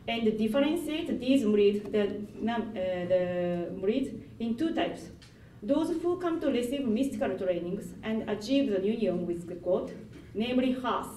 and differentiate these murid, the, uh, the murid, in two types. Those who come to receive mystical trainings and achieve the union with the God, namely Has,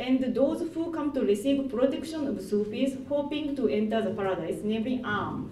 and those who come to receive protection of Sufis hoping to enter the paradise, namely Am.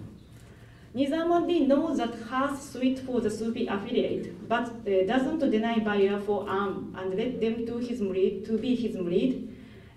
Nizamuddin knows that Has sweet for the Sufi affiliate, but uh, doesn't deny Bayah for Am and let them to his murid to be his murid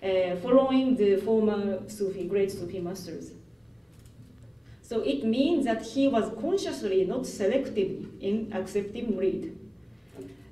uh, following the former Sufi, great Sufi masters. So it means that he was consciously not selective in accepting murid.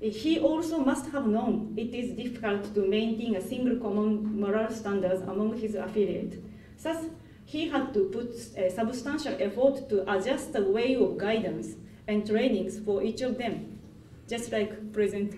He also must have known it is difficult to maintain a single common moral standards among his affiliates. Thus, he had to put a substantial effort to adjust the way of guidance and trainings for each of them, just like present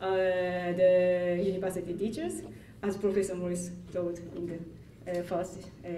uh, the university teachers as Professor Morris told in the uh, first uh,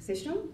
session.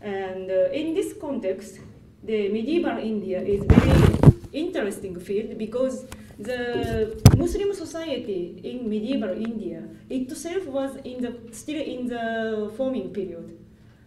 And uh, in this context, the medieval India is very interesting field because the Muslim society in medieval India itself was in the, still in the forming period.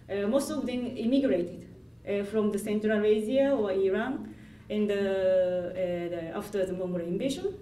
Uh, most of them immigrated uh, from the Central Asia or Iran in the, uh, the, after the Mongol invasion.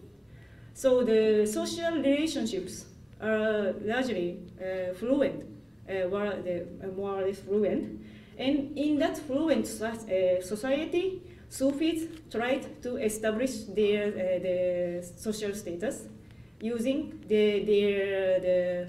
So the social relationships are largely uh, fluent, uh, were uh, more or less fluent. And in that fluent society, Sufis tried to establish their the social status using the, their the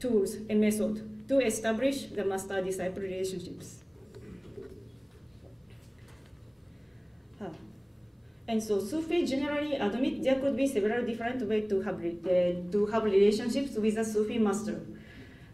tools and method to establish the master-disciple relationships. Huh. And so Sufi generally admit there could be several different ways to have, uh, to have relationships with a Sufi master.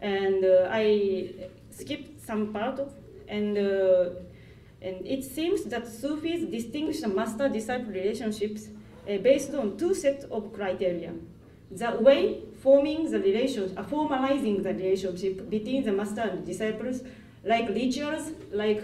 And uh, I skipped some part of, and uh, And it seems that Sufis distinguish the master-disciple relationships uh, based on two sets of criteria. The way forming the relation, uh, formalizing the relationship between the master and disciples, like rituals, like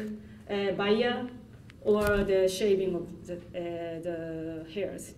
uh, or the shaving of the, uh, the hairs.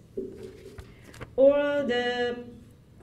Or the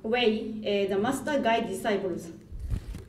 way uh, the master guide disciples.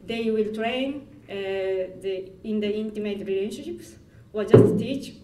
They will train uh, the, in the intimate relationships, or just teach,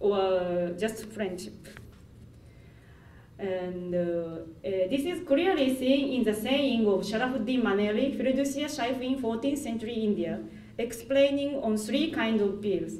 or just friendship. And uh, uh, this is clearly seen in the saying of Sharafuddin Maneri, Firdausia Shaif in 14th century India, explaining on three kinds of pirs.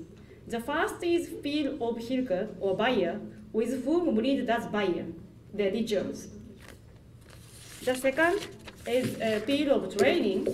The first is pir of Hilka or bayah, with whom Murid does bayah, the rituals. The second is a pir of training,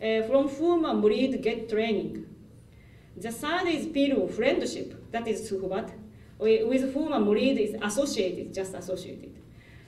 uh, from whom a Murid get training. The third is of friendship, that is suhbat, with whom a murid is associated, just associated.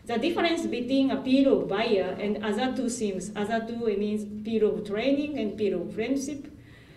The difference between a of bayah and other two seems, other two means of training and of friendship,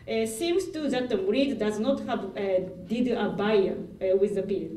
uh, seems to that the murid does not have uh, did a bayah uh, with the pir.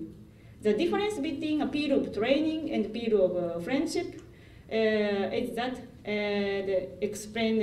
The difference between a pir of training and pir of uh, friendship uh, is that uh, the explained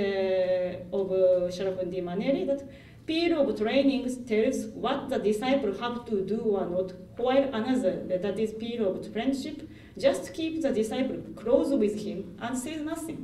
of uh, Sharafuddin Maneri that pir of training tells what the disciple have to do or not, while another, that is pir of friendship, just keep the disciple close with him and says nothing.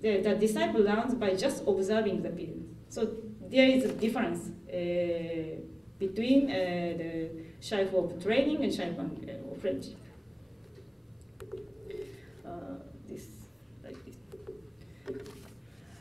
The, the disciple learns by just observing the pir. So there is a difference uh, between uh, the shaif of training and uh, of friendship. Uh, this, like this.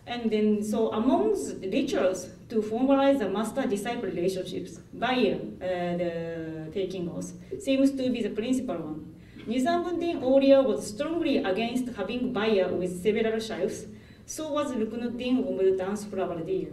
And then, so amongst the rituals to formalize the master-disciple relationships, bayah, uh, the taking oath, seems to be the principal one. Nizamuddin Aulia was strongly against having bayah with several shaykhs, so was Ruknuddin Umultan Suhrawardi.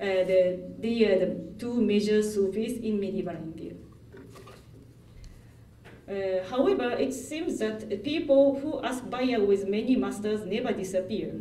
Uh, the, they are the two major Sufis in medieval India. Uh, however, it seems that people who ask bayah with many masters never disappear.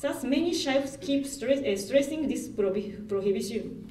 Thus, many shaykhs keep stress, uh, stressing this prohi prohibition.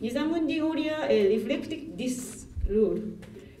Nizamuddin Aulia uh, reflected this rule,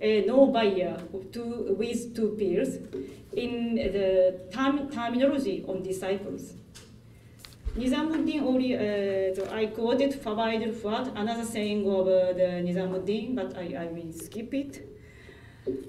uh, no bayah to, with two pirs, in the term, terminology on disciples. Nizamuddin Aulia, uh, so I quoted Fawaid al-Fuad, another saying of uh, the Nizamuddin, but I, I will skip it.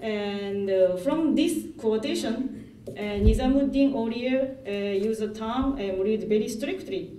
And uh, from this quotation, Nizamuddin Aulia uh, used the term murid very strictly,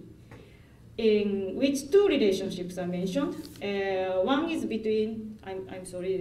in which two relationships are mentioned. Uh, one is between, I'm, I'm sorry,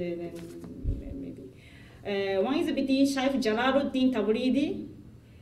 maybe. Uh, one is between Shaykh Jalaluddin Tabrizi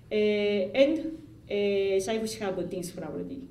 and uh, Shaykh Shihabuddin Suhrawardi.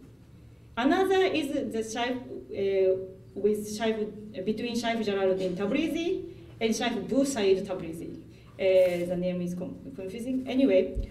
Another is the Shaykh uh, with Shaykh, between Shaykh Jalaluddin Tabrizi and Shaykh Bu Said Tabrizi. Uh, the name is confusing. Anyway,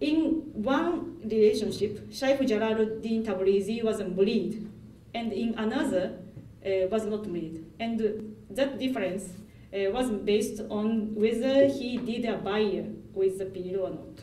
in one relationship, Shaykh Jalaluddin Tabrizi was murid, and in another uh, was not murid. And that difference uh, was based on whether he did a bayah with the pir or not.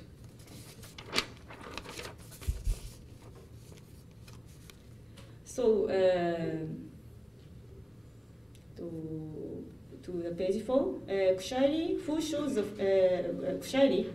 So, uh, to to the page four, uh, Kushairi, who shows the, uh, Kushairi,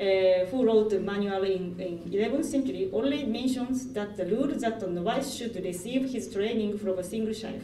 uh, who wrote the manual in, in 11th century, only mentions that the rule that a novice should receive his training from a single shaykh.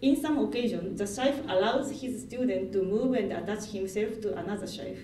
In some occasions, the shaykh allows his student to move and attach himself to another shaykh.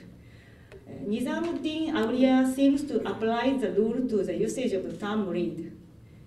Uh, Nizamuddin Aulia seems to apply the rule to the usage of the term murid.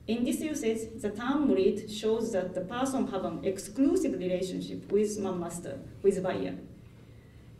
In this usage, the term murid shows that the person have an exclusive relationship with one master, with bayah.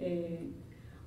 Uh,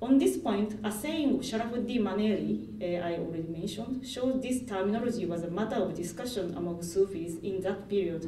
on this point, a saying of Sharafuddin Maneri, uh, I already mentioned, shows this terminology was a matter of discussion among Sufis in that period.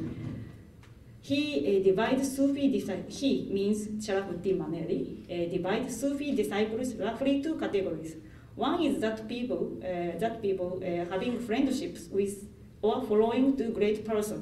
He uh, divides Sufi, he means Sharafuddin Maneri, uh, divides Sufi disciples roughly two categories. One is that people, uh, that people uh, having friendships with or following to great person.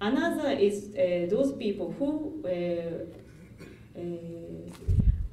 Another is uh, those people who uh,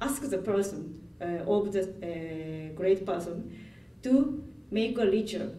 ask the person of the great person to make a ritual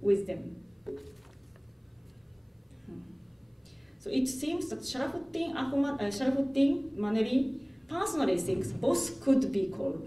with them. So it seems that Sharafuddin, Ahmad, uh, Sharafuddin Maneri personally thinks both could be called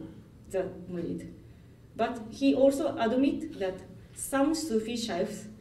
the murid. But he also admits that some Sufi shaykhs uh,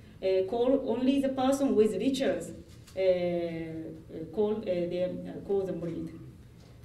call only the person with rituals uh, uh call, uh, they, uh, call the murid,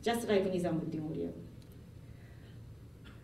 just like Nizamuddin Auliya.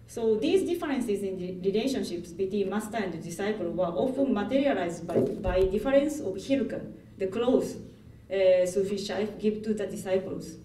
So these differences in the relationships between master and disciple were often materialized by, by difference of hilka, the clothes uh, Sufi Shaykh give to the disciples.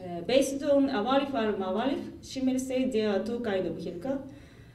Uh, based on Awarif al Ma'arif, Schimmel said there are two kinds of hilka,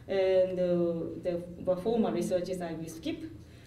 and uh, the former researches I will skip.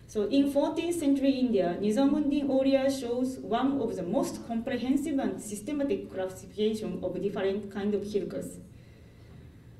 So in 14th century India, Nizamuddin Auliya shows one of the most comprehensive and systematic classification of different kind of hilkas.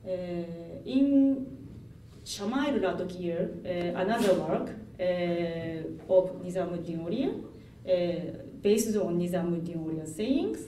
Uh, in Shamail Radokir, uh, another work uh, of Nizamuddin Auliya, based on Nizamuddin Auliya's sayings,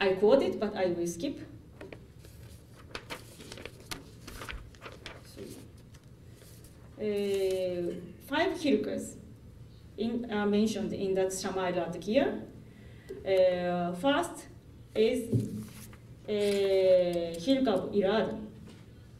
I quote it, but I will skip. Uh, five hilkas in, uh, mentioned in that Shamail here. Uh, first is hilka of Irad.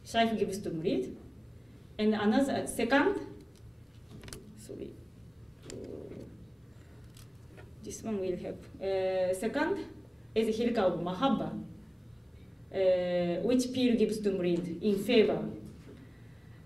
Shaykh gives to Murid. And another, second, sorry, this one will help. second is hilka of Mahabba, which Pir gives to Murid in favor.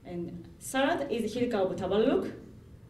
And Third is hilka of taballuk,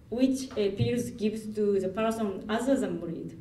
which uh, Pir gives to the person other than murid.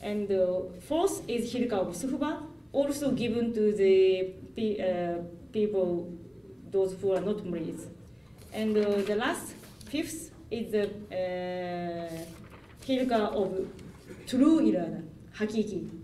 And uh, fourth is hilka of suhba, also given to the uh, people, those who are not murids. And uh, the last, fifth, is the uh, hilka of true irada, hakiki.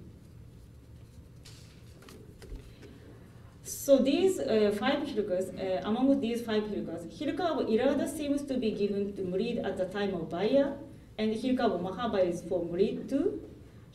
So these uh, five hilkas, uh, among these five hilkas, hilka of irada seems to be given to murid at the time of bayah, and hilka of mahaba is for murid too.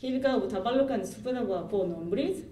Hilka of taballuk and supana were for non-murid.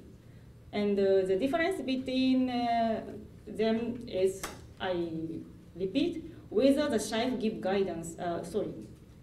And uh, the difference between uh, them is, I repeat, whether the shaykh give guidance, uh, sorry,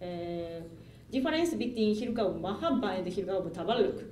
uh, difference between hilka of mahaba and hilka of taballuk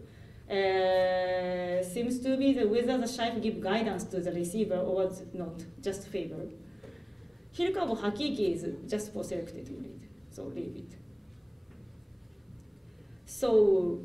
uh, seems to be the, whether the shaykh give guidance to the receiver or not, just favor. Hilka of Hakiki is just for selected murid, so leave it. So,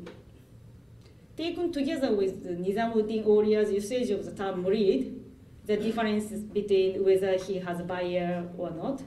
taken together with the Nizamuddin Auliya's usage of the term murid, the differences between whether he has a bayah or not,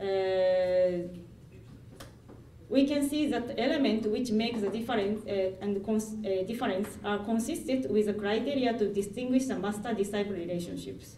uh, we can see that element which makes the difference uh, and uh, difference are consistent with the criteria to distinguish the master-disciple relationships.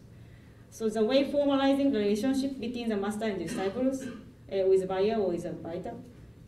So the way formalizing the relationship between the master and disciples uh, with bayah or with a baita,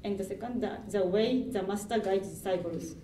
and the second, the, the way the master guides disciples.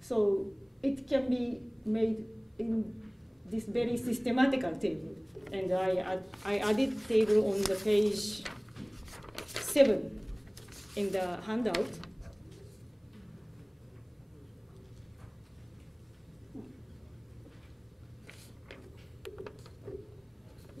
So it can be made in this very systematical table. And I, I added table on the page seven in the handout.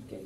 Okay.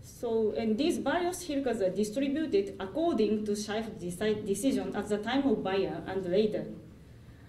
So, and these various hilkas are uh, distributed according to Shaykh decision at the time of bayah and later.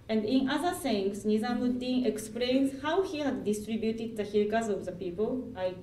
And in other sayings, Nizamuddin explains how he had distributed the hilkas of the people. I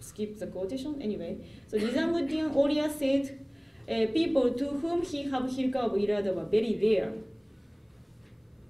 skip the quotation anyway. So Nizamuddin Auliya said, uh, people to whom he have hilka of irada were very rare.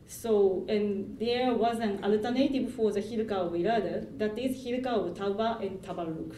So, and there was an alternative for the hilka of irada, that is hilka of tawba and taballuk.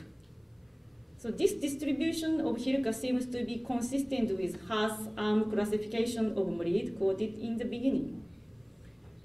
So this distribution of hilka seems to be consistent with Haas arm classification of murid quoted in the beginning.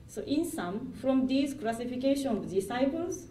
So in sum, from these classification of disciples,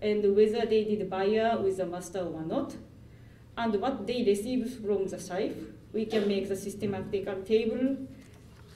and whether they did bayah with the master or not, and what they received from the shaykh, we can make the systematical table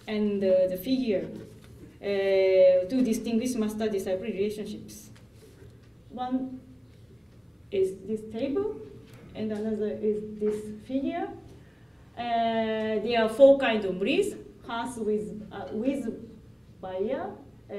and uh, the figure uh, to distinguish master-disciple relationships. One is this table, and another is this figure. Uh, there are four kinds of murids, Has with, uh, with bayah, uh,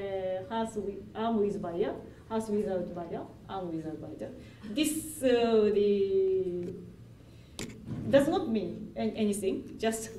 has with, arm with bayah, house without bayah, arm without bayah. This uh, the does not mean anything. Just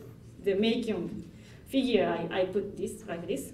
the making figure. I, I put this like this.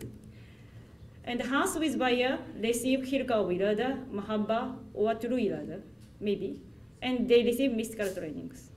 And house with bayah receive hilka of irada, mahabba, or true irada, maybe. And they receive mystical trainings.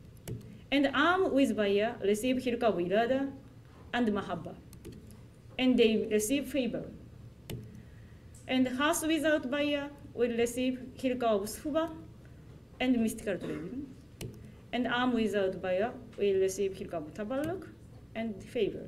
And arm with bayah receive hilka of irada and mahabba. And they receive favor. And house without bayah will receive hilka of suba and mystical training. And arm without bayah will receive hilka of tabarruk and favor.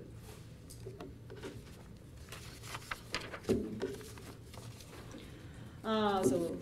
Uh, so,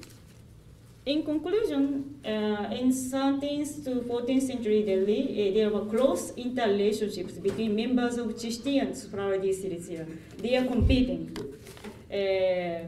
in conclusion, uh, in 13th to 14th century Delhi, uh, there were close interrelationships between members of Chishti and Suhrawardi silsila. They are competing. Uh,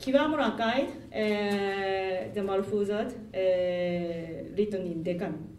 Kiwamura guide, uh, the Malfuzat, uh, written in Deccan,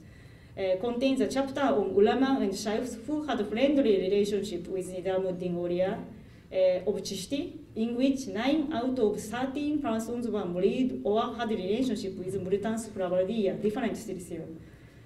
uh, contains a chapter on ulama and shaykhs who had a friendly relationship with Nizamuddin Aulia uh, of Chishti, in which 9 out of 13 persons were married or had a relationship with Multans Flavadia, different here.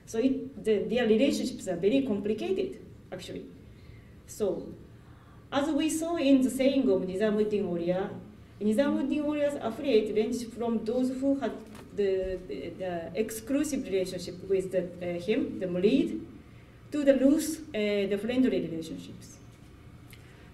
So it, the, their relationships are very complicated, actually. So, as we saw in the saying of Nizamuddin Aulia, Nizamuddin Aulia's affiliate ranged from those who had the, the, the exclusive relationship with the, uh, him, the murid, to the loose, uh, the friendly relationships.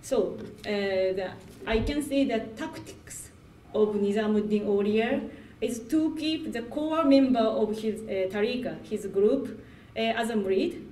So uh, the, I can say that tactics of Nizamuddin Aulia is to keep the core member of his uh, tariqa, his group, uh, as a murid,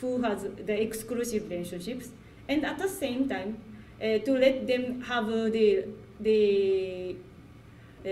who has the exclusive relationships, and at the same time uh, to let them have the the uh,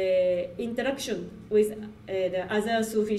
interaction with uh, the other Sufi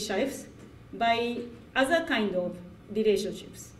by other kind of relationships.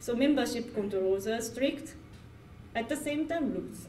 So membership controls are strict, at the same time loose.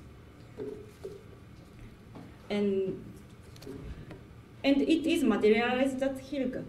And, and it is materialized at Hilka.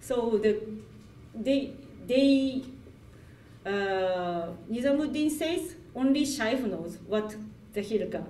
So the, they, they uh, Nizamuddin says only Shaykh knows what the Hilka,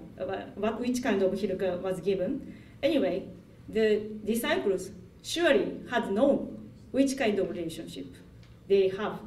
what, which kind of Hilka was given. Anyway, the disciples surely had known which kind of relationship they have.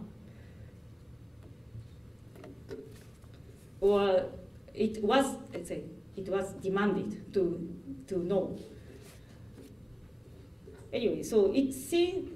Or it was, let's say, it was demanded to, to know. Anyway, so it,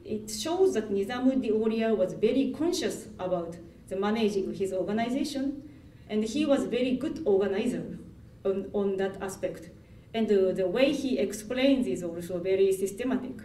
it shows that Nizamuddin Aulia was very conscious about the managing his organization, and he was very good organizer on, on that aspect. And the, the way he explains is also very systematic.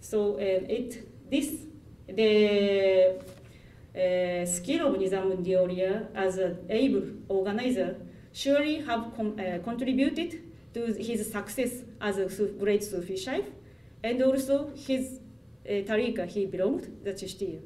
So uh, it, this, the uh, skill of Nizamuddin Aulia as an able organizer surely have uh, contributed to his success as a great Sufi Shaykh, and also his uh, tariqa he belonged, the Chishtiya.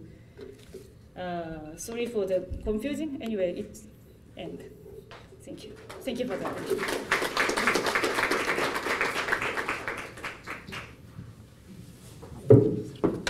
Uh, sorry for the confusing. Anyway, it's end. Thank you. Thank you for that.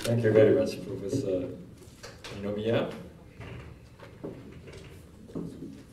Thank you very much, Professor Ninomiya.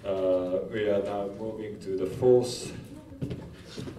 Uh, we are now moving to the fourth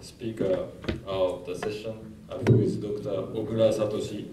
speaker of the session, uh, who is Dr. Ogura Satoshi.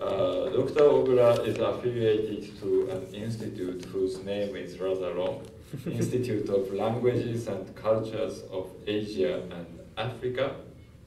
Uh, Dr. Ogura is affiliated to an institute whose name is rather long, Institute of Languages and Cultures of Asia and Africa,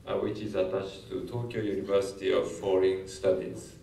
uh, which is attached to Tokyo University of Foreign Studies.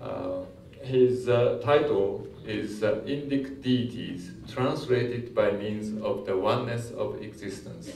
Uh, his uh, title is uh, Indic Deities, translated by means of the oneness of existence.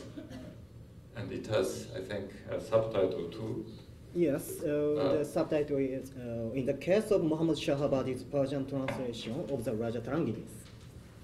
And it has, I think, a subtitle too. Yes, uh, the subtitle is uh, In the case of Muhammad Shahabadi's Persian translation of the Raja Taranginis.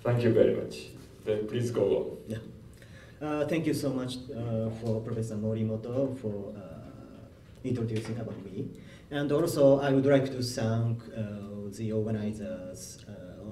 Thank you very much. Then please go on. Yeah. Uh, thank you so much uh, for Professor Morimoto for uh, introducing about me. And also, I would like to thank uh, the organizers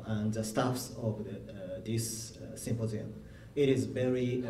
and the staffs of the, this symposium. It is very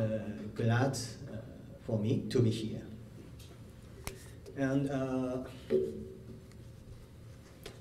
glad for me to be here. And uh,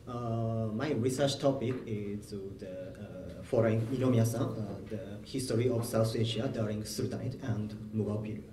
uh, my research topic is the uh, following Ninomiya-san, uh, the history of South Asia during Sultanate and Mughal period.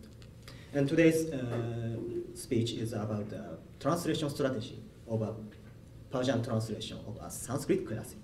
And today's uh, speech is about the translation strategy of a Persian translation of a Sanskrit classic.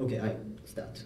Okay, I start.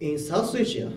In South Asia,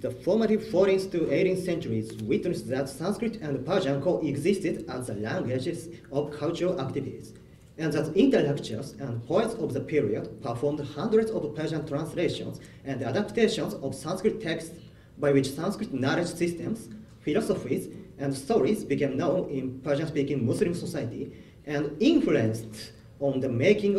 the formative 14th to 18th centuries witnessed that Sanskrit and Persian coexisted as the languages of cultural activities, and that intellectuals and poets of the period performed hundreds of Persian translations and adaptations of Sanskrit texts by which Sanskrit knowledge systems, philosophies, and stories became known in Persian-speaking Muslim society and influenced on the making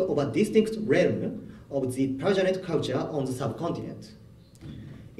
of a distinct realm of the Persianate culture on the subcontinent.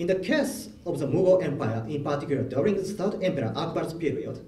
In the case of the Mughal Empire, in particular during the Third Emperor Akbar's period,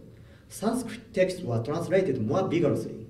Sanskrit texts were translated more vigorously.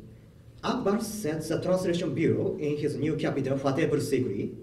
Akbar set the translation bureau in his new capital Fatehpur Sikri,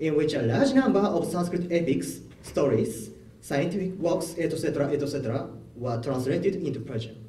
in which a large number of Sanskrit epics, stories, scientific works, etc., etc., were translated into Persian.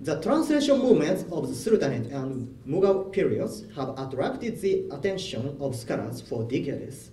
The translation movements of the Sultanate and Mughal periods have attracted the attention of scholars for decades.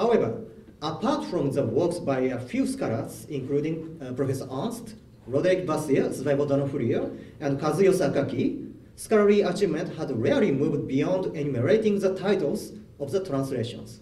However, apart from the works by a few scholars, including uh, Professor Ernst, Roderic Vassie, Svevo D'Onofrio, and Kazuyo Sakaki, scholarly achievement had rarely moved beyond enumerating the titles of the translations.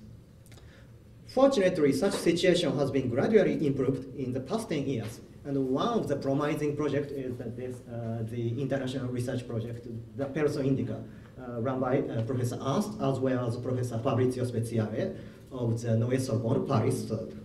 Fortunately, such situation has been gradually improved in the past 10 years, and one of the promising projects is this, uh, the international research project, the Perso Indica, uh, run by uh, Professor Ernst as well as Professor Fabrizio Speziale, of the Noé Sorbonne Paris third.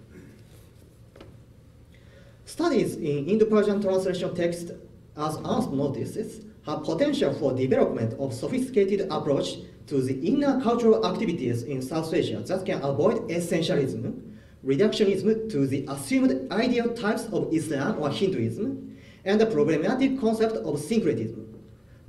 Studies in Indo-Persian translation text, as notices, have potential for development of sophisticated approach to the inner cultural activities in South Asia that can avoid essentialism, reductionism to the assumed ideal types of Islam or Hinduism, and the problematic concept of syncretism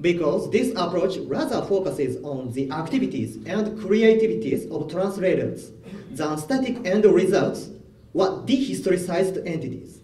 because this approach rather focuses on the activities and creativities of translators than static end results or dehistoricized entities.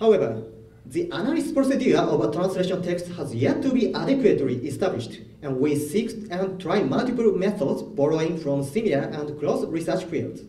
However, the analysis procedure of a translation text has yet to be adequately established, and we seek and try multiple methods borrowing from similar and close research fields.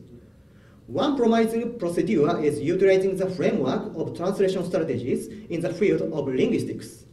One promising procedure is utilizing the framework of translation strategies in the field of linguistics.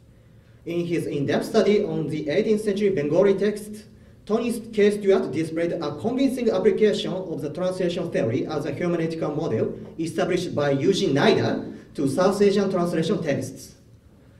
In his in-depth study on the 18th century Bengali text, Tony K. Stewart displayed a convincing application of the translation theory as a hermeneutical model established by Eugene Nida to South Asian translation texts.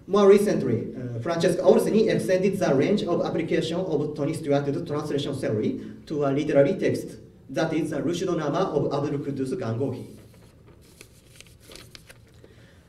More recently, uh, Francesca Orsini extended the range of application of Tony Stewart's translation theory to a literary text, that is the Rushdunama of Abdul Quddus Gangohi.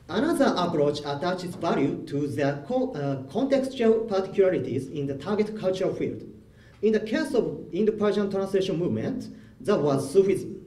Another approach attaches value to the co uh, contextual particularities in the target cultural field. In the case of Indo-Persian translation movement, that was Sufism.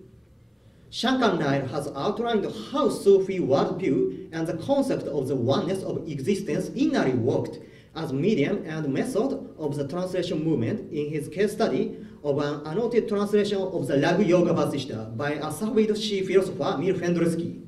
Shankar Nair has outlined how Sufi worldview and the concept of the oneness of existence inally worked as medium and method of the translation movement in his case study of an annotated translation of the Laghu Yoga Vasishta by a Safavid Shi philosopher Mir Findiriski.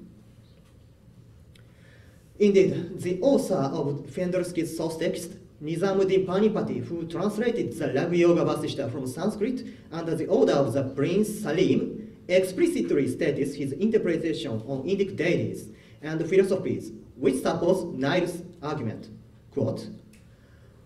Indeed, the author of Findiriski's source text, Nizamuddin Panipati, who translated the Laghu Yoga Vasishta from Sanskrit under the order of the Prince Salim, explicitly states his interpretation on Indic deities and philosophies, which supports Nair's argument. Quote,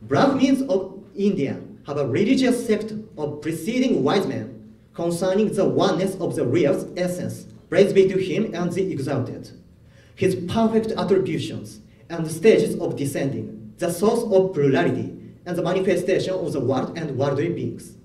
Brahmins of India have a religious sect of preceding wise men concerning the oneness of the real essence, praise be to him and the exalted his perfect attributions and stages of descending, the source of plurality, and the manifestation of the world and worldly beings.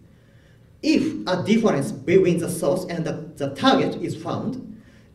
If a difference between the source and the, the target is found,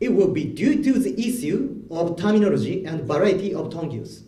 it will be due to the issue of terminology and variety of tongue use.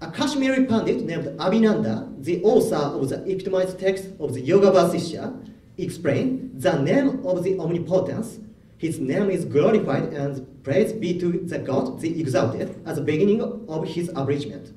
A Kashmiri Pandit named Abhinanda, the author of the epitomized text of the Yoga Vasishtha, explained the name of the omnipotence his name is glorified and praise be to the God, the exalted, at the beginning of his abridgment.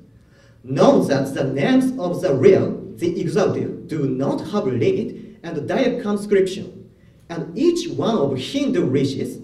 Know that the names of the real, the exalted, do not have limit and direct conscription, and each one of Hindu rishis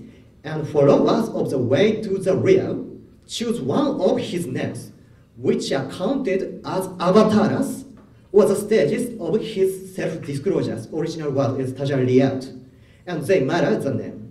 and followers of the way to the real choose one of his names, which are counted as avatars or the stages of his self-disclosures. Original word is tajalliyat, and they matter the name.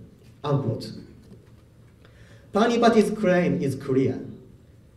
Unquote. Panipati's claim is clear.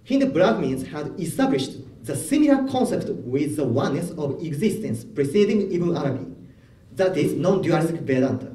Hindu Brahmins had established the similar concept with the oneness of existence preceding Ibn Arabi, that is non-dualistic Vedanta,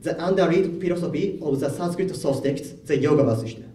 the underlying philosophy of the Sanskrit source text, the Yoga Vasishtha.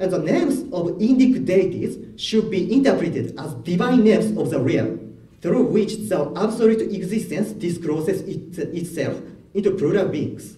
And the names of Indic deities should be interpreted as divine names of the real, through which the absolute existence discloses it, itself into plural beings.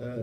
Uh,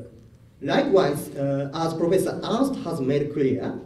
likewise, uh, as Professor Ernst has made clear,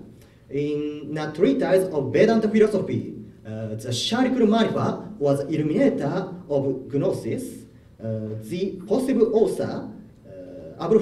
in a treatise of Vedanta philosophy, uh, the Shariq al-Ma'rifa was illuminator of Gnosis. The possible author, uh, Abul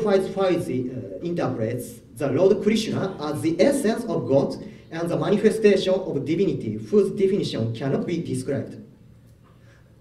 interprets the Lord Krishna as the essence of God and the manifestation of divinity whose definition cannot be described.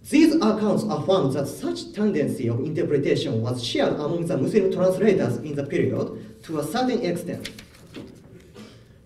These accounts affirm that such tendency of interpretation was shared among the Muslim translators in the period to a certain extent.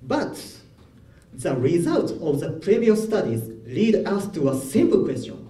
But the results of the previous studies lead us to a simple question.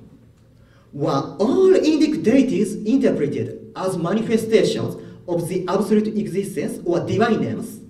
Were all Indic deities interpreted as manifestations of the absolute existence or divine names?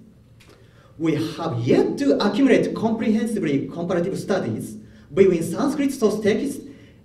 We have yet to accumulate comprehensively comparative studies between Sanskrit source texts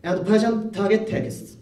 and Persian target texts.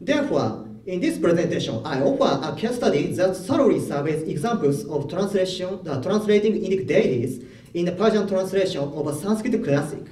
Therefore, in this presentation, I offer a case study that thoroughly surveys examples of translation, uh, translating Indic deities in the Persian translation of a Sanskrit classic.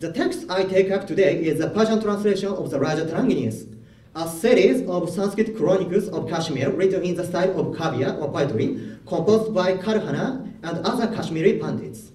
The text I take up today is the Persian translation of the Raja Taranginis, a series of Sanskrit chronicles of Kashmir written in the style of kavya or poetry, composed by Kalhana and other Kashmiri Pandits.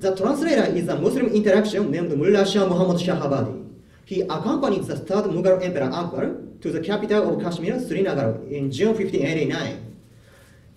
The translator is a Muslim interaction named Mullah Shah Muhammad Shahabadi. He accompanied the third Mughal Emperor Akbar to the capital of Kashmir, Srinagar, in June 1589,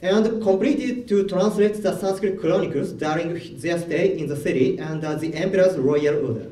and completed to translate the Sanskrit chronicles during their stay in the city under the emperor's royal order.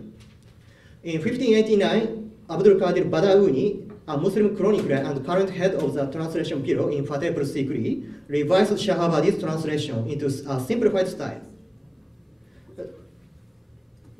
In 1589, Abdul Qadir Badauni, a Muslim chronicler and current head of the translation bureau in Fatehpur Sikri, revised Shahabadi's translation into a simplified style.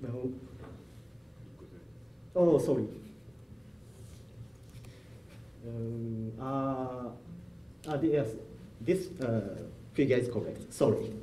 No. Oh, sorry. Um, uh, uh, yes, this uh, figure is correct. Sorry.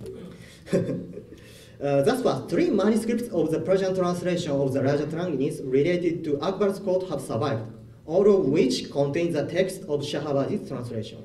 uh, thus three manuscripts of the Persian translation of the Raja Taranginis related to Akbar's court have survived, all of which contain the text of Shahabadi's translation.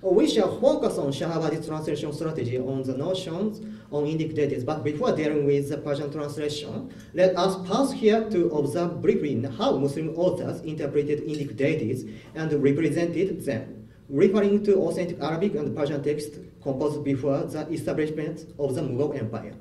We shall focus on Shahabadi's translation strategy on the notions on Indic deities, but before dealing with the Persian translation, let us pause here to observe briefly how Muslim authors interpreted Indic and represented them, referring to authentic Arabic and Persian texts composed before the establishment of the Mughal Empire.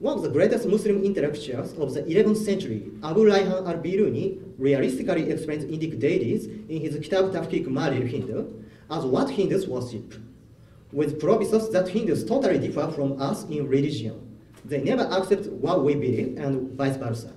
One of the greatest Muslim intellectuals of the 11th century, Abu Rayhan al-Biruni, realistically explains Indic deities in his Kitab Tahqiq Malil Hindu, as what Hindus worship, with provisos that Hindus totally differ from us in religion. They never accept what we believe and vice versa.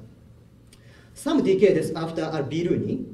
Some decades after Al-Biruni,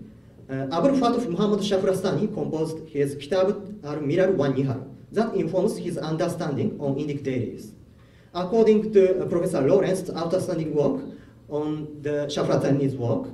uh, Abul Fatih Muhammad Shahrastani composed his Kitab al-Milal wa Nihal that informs his understanding on Indic deities. According to uh, Professor Lawrence's outstanding work on the Shahrastani's work,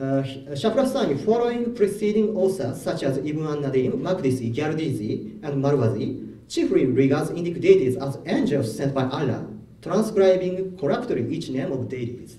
uh, following preceding authors such as Ibn al-Nadim, Maqdisi, Gardizi, and Marwazi, chiefly regards Indic deities as angels sent by Allah, transcribing correctly each name of deities.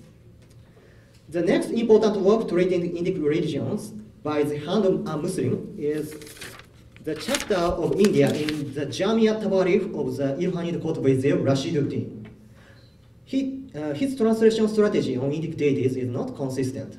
The next important work treating Indic religions by the hand of a Muslim is the chapter of India in the Jami al-Tawarikh of the Ilkhanid Vizier Rashiduddin. He, uh, his translation strategy on Indic deities is not consistent.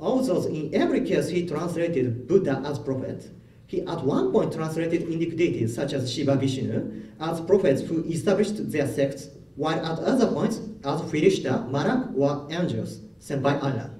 Although in every case he translated Buddha as prophet, he at one point translated Indic deities such as Shiva Vishnu as prophets who established their sects, while at other points as Phirishta, Malak, or angels sent by Allah.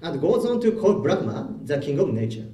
And goes on to call Brahma the king of nature.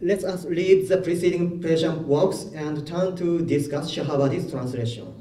Let us leave the preceding Persian works and turn to discuss Shahabadi's translation.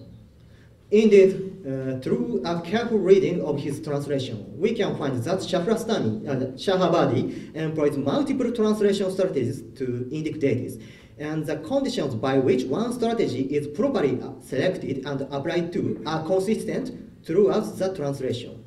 Indeed, uh, through a careful reading of his translation, we can find that Shahrastani, uh, Shahabadi employs multiple translation strategies to indicate this, and the conditions by which one strategy is properly selected and applied to are consistent throughout the translation.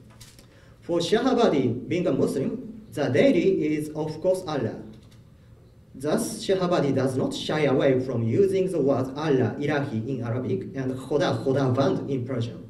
For Shahabadi, being a Muslim, the deity is of course Allah. Thus, Shahabadi does not shy away from using the words Allah, Ilahi in Arabic and Khoda, Khodavand in Persian.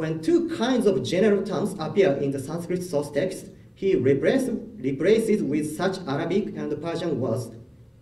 When two kinds of general terms appear in the Sanskrit source text, he replaces, replaces with such Arabic and Persian words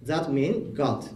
that mean God.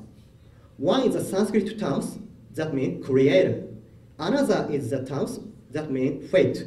One is the Sanskrit terms that mean creator. Another is the terms that mean fate.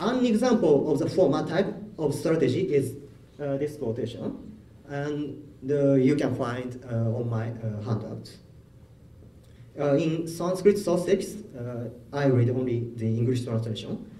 An example of the former type of strategy is uh, this quotation, and the, you can find uh, on my uh, handout. Uh, in Sanskrit source text, uh, I read only the English translation.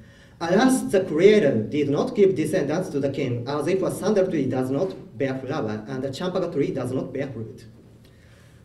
Alas, the Creator did not give descendants to the king, as if a sandal tree does not bear flower and a champaka tree does not bear fruit.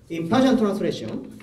In Persian translation,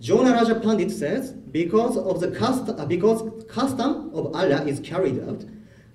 Jonaraja Pandit says, because of the custom, uh, because custom of Allah is carried out,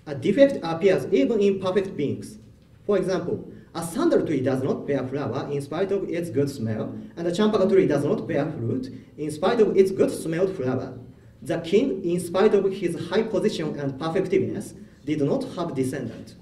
a defect appears even in perfect beings. For example, a sandal tree does not bear flower in spite of its good smell, and a champaka tree does not bear fruit in spite of its good smelled flower. The king, in spite of his high position and perfectiveness, did not have descendant.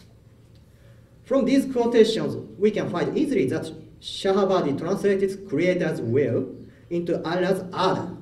From these quotations, we can find easily that Shahabadi translated Creator's will into Allah's order,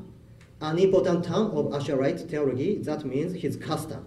an important term of Asharite theology that means his custom.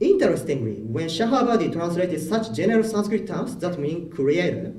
Interestingly, when Shahabadi translated such general Sanskrit terms that mean creator,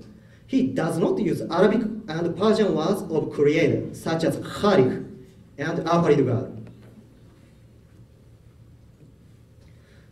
he does not use Arabic and Persian words of creator, such as Khalik and Afaridgar.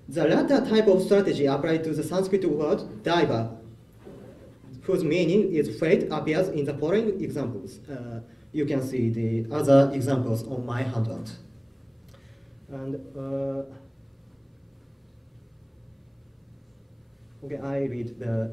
The latter type of strategy applied to the Sanskrit word daiva, whose meaning is fate, appears in the following examples. Uh, you can see the other examples on my handout. And uh, okay, I read the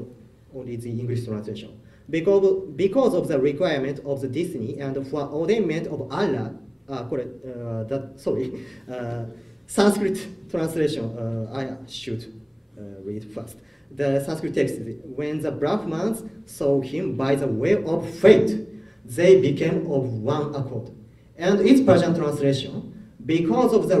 only the English translation. Because, because of the requirement of the destiny and for ordainment of Allah, uh, correct, uh, that, sorry, uh, Sanskrit translation, uh, I should uh, read first. The Sanskrit text when the Brahmans saw him by the way of fate, they became of one accord. And its Persian translation, because of the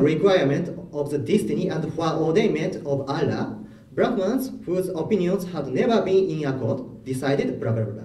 requirement of the destiny and for ordainment of Allah, Brahmans whose opinions had never been in accord decided blah blah blah.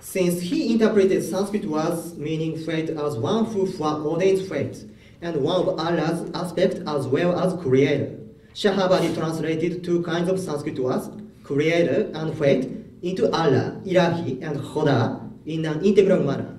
Since he interpreted Sanskrit words meaning fate as one who foreordains fate, and one of Allah's aspects as well as creator, Shahabadi translated two kinds of Sanskrit words, creator and fate, into Allah, Ilahi, and Khoda in an integral manner.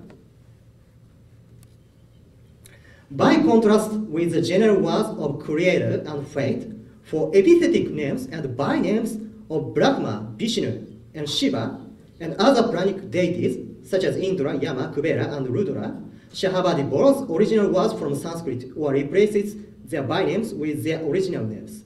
By contrast with the general words of creator and fate, for epithetic names and by names of Brahma, Vishnu, and Shiva, and other Puranic deities such as Indra, Yama, Kubera, and Rudra, Shahabadi borrows original words from Sanskrit or replaces their by names with their original names.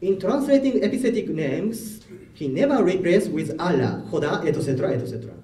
In translating epithetic names, he never replaced with Allah, Khoda, etc., etc.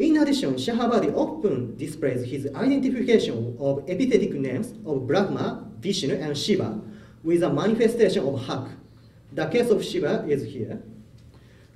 In addition, Shahabadi often displays his identification of epithetic names of Brahma, Vishnu, and Shiva with a manifestation of Hak. The case of Shiva is here.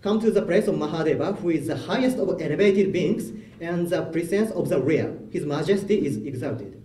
Come to the place of Mahadeva, who is the highest of elevated beings and the presence of the real. His majesty is exalted.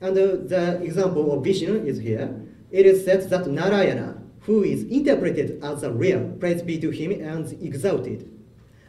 And uh, the example of Vishnu is here. It is said that Narayana, who is interpreted as the real, praise be to him, and exalted.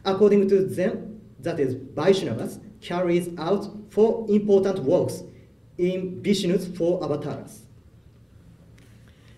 According to them, that is Vaishnavas, carries out four important works in Vishnu's four avatars.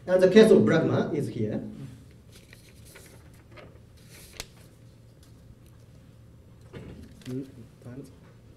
And the case of Brahma is here.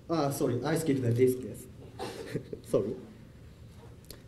Ah, sorry, I skipped this case. sorry.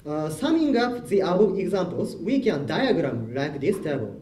Uh, summing up the above examples, we can diagram like this table.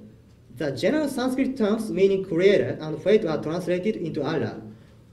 The general Sanskrit terms meaning creator and fate are translated into Allah,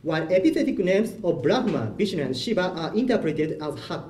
while epithetic names of Brahma, Vishnu, and Shiva are interpreted as Hak.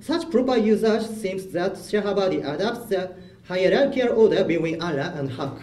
Such proper usage seems that Shahabadi adapts the hierarchical order between Allah and Hak,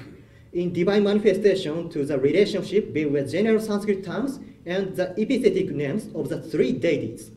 in divine manifestation to the relationship between general Sanskrit terms and the epithetic names of the three deities.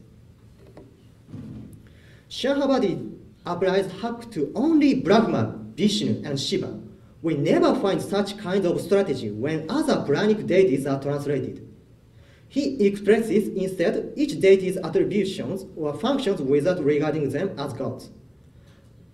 Shahabadi applies Hak to only Brahma, Vishnu, and Shiva. We never find such kind of strategy when other Brahmanic deities are translated. He expresses instead each deity's attributions or functions without regarding them as gods.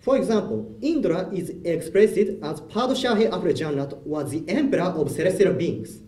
For example, Indra is expressed as Padushahi Aprajannat or the emperor of celestial beings.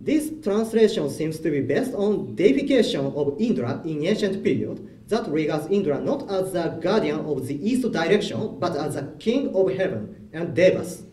This translation seems to be based on deification of Indra in ancient period that regards Indra not as the guardian of the east direction, but as the king of heaven and Devas.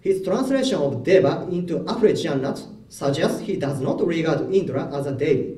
His translation of Deva into Aprajannat suggests he does not regard Indra as a deity.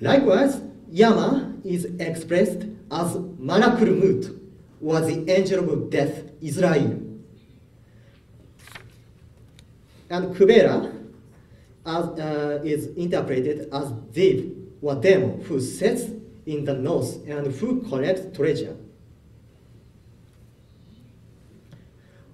Likewise, Yama is expressed as Malakul Mut, or the angel of death, Azrael. And Kubera as, uh, is interpreted as Dev, or demon, who sits in the north and who collects treasure.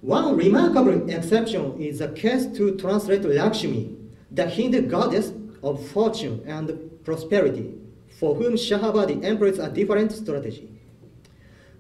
One remarkable exception is the case to translate Lakshmi, the Hindu goddess of fortune and prosperity, for whom Shahabadi employs a different strategy.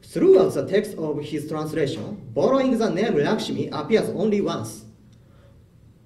Throughout the text of his translation, borrowing the name Lakshmi appears only once,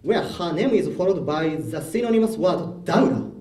where her name is followed by the synonymous word Daura.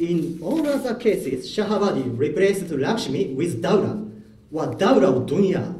In all other cases, Shahabadi replaces Lakshmi with Daura, or Daura of Dunya.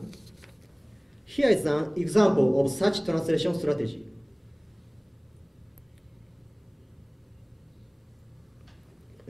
Here is an example of such translation strategy.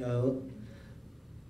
Uh,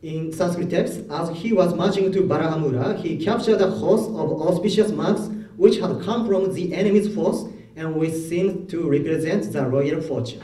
in Sanskrit text, as he was marching to Barahamura, he captured a host of auspicious marks which had come from the enemy's force and which seemed to represent the royal fortune,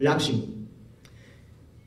Lakshmi.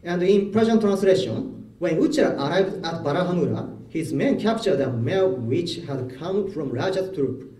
And in Persian translation, when Uchara arrived at Barahamura, his men captured a mare which had come from Raja's troop.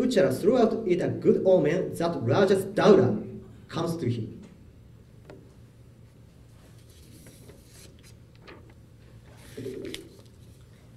Uchara threw out it a good omen that Raja's daughter comes to him.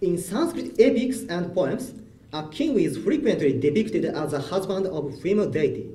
In Sanskrit epics and poems, a king is frequently depicted as a husband of a female deity.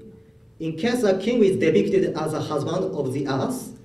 In case a king is depicted as a husband of the earth,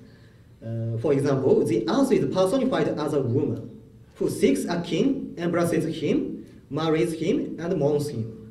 uh, for example, the earth is personified as a woman who seeks a king, embraces him, marries him, and mourns him.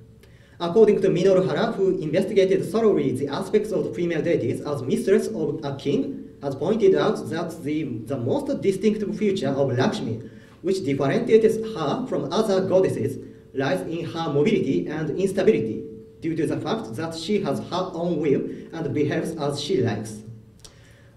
According to Minoru Hara, who investigated thoroughly the aspects of the female deities as mistress of a king, has pointed out that the, the most distinctive feature of Lakshmi, which differentiates her from other goddesses, lies in her mobility and instability, due to the fact that she has her own will and behaves as she likes.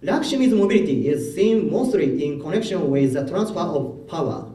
Lakshmi's mobility is seen mostly in connection with the transfer of power.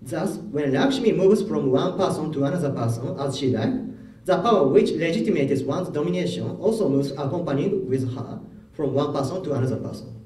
Thus, when Lakshmi moves from one person to another person as she likes, the power which legitimates one's domination also moves accompanied with her from one person to another person.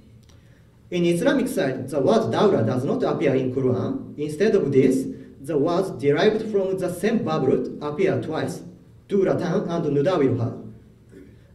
In Islamic side, the word dawra does not appear in Quran. Instead of this, the words derived from the same verb root appear twice, duratan and nudawilha.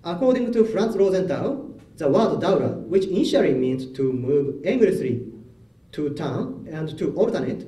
According to Franz Rosenthal, the word dawra, which initially means to move aimlessly, to turn, and to alternate,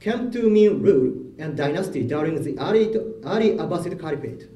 came to mean rule and dynasty during the early, early Abbasid Caliphate.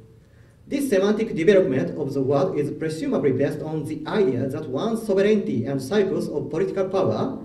This semantic development of the word is presumably based on the idea that one's sovereignty and cycles of political power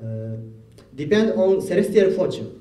uh, depend on celestial fortune.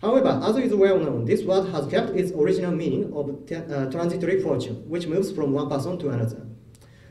However, as is well known, this word has kept its original meaning of uh, transitory fortune, which moves from one person to another.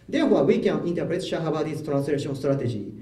Therefore, we can interpret Shahabadi's translation strategy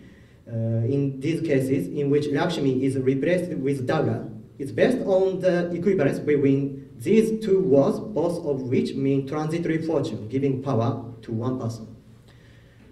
uh, in these cases in which Lakshmi is replaced with Daga. It's based on the equivalence between these two words, both of which mean transitory fortune, giving power to one person.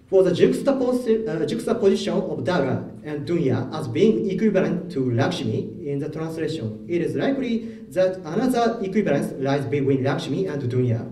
For the juxtaposition, uh, juxtaposition of Daga and Dunya as being equivalent to Lakshmi in the translation, it is likely that another equivalence lies between Lakshmi and Dunya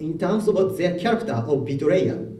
in terms of their character of betrayal.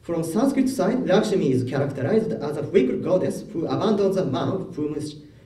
From Sanskrit side, Lakshmi is characterized as a weak goddess who abandons a man whom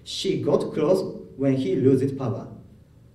she got close when he loses power.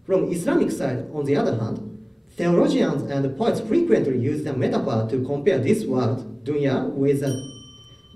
From Islamic side, on the other hand, theologians and poets frequently use the metaphor to compare this world, dunya, with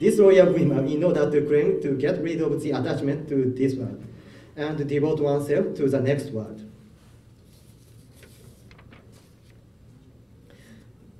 this royal woman in order to claim to get rid of the attachment to this world and devote oneself to the next world.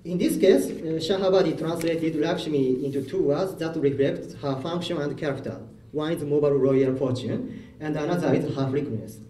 In this case, uh, Shahabadi translated Lakshmi into two words that reflect her function and character. One is mobile royal fortune, and another is her frequency.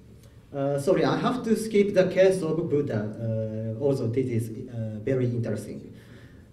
Uh, sorry, I have to skip the case of Buddha, uh, although this is uh, very interesting.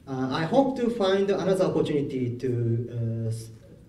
Uh, I hope to find another opportunity to uh,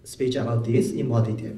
speak about this in more detail.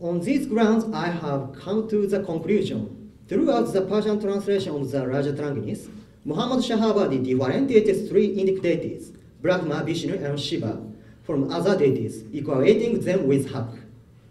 On these grounds, I have come to the conclusion. Throughout the Persian translation of the Rajataranginis, Muhammad Shahabadi differentiated three Indic deities, Brahma, Vishnu, and Shiva, from other deities, equating them with Hak.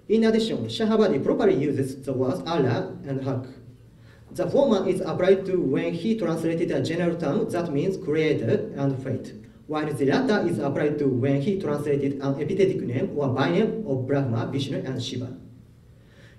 In addition, Shahabadi properly uses the words Allah and Hak. The former is applied to when he translated a general term that means creator and fate, while the latter is applied to when he translated an epithetic name or by name of Brahma, Vishnu, and Shiva.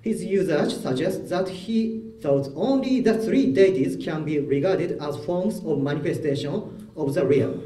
His usage suggests that he thought only the three deities can be regarded as forms of manifestation of the real.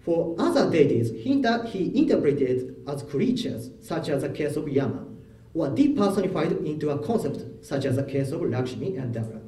For other deities, he, he interpreted as creatures, such as the case of Yama, or depersonified into a concept, such as the case of Lakshmi and Dara.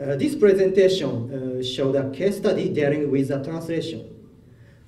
Uh, this presentation uh, showed a case study dealing with the translation.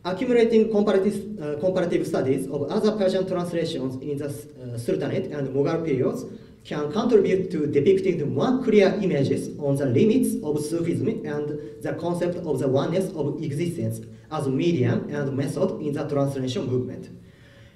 Accumulating comparative, uh, comparative studies of other Persian translations in the uh, Sultanate and Mughal periods can contribute to depicting more clear images on the limits of Sufism and the concept of the oneness of existence as a medium and method in the translation movement.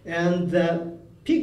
And the,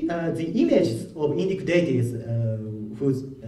uh, the images of Indic deities uh, whose, uh,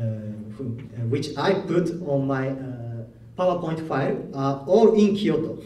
who, uh, which I put on my uh, PowerPoint file are all in Kyoto.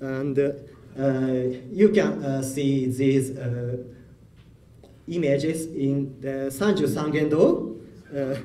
And you can see these images in the Sanju Sangendo uh,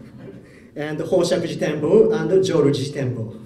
and Hoshakuji Temple and Joruriji Temple.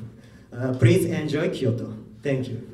Uh, please enjoy Kyoto. Thank you.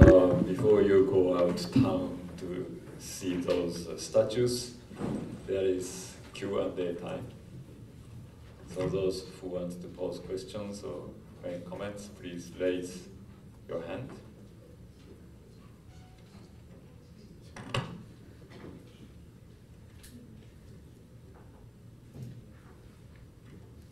Uh, before you go out town to see those statues, there is Q&A time. So those who want to pose questions or make comments, please raise your hand.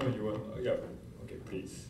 Oh, you want, oh, yeah, okay, please.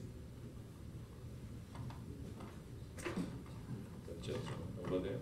Over there.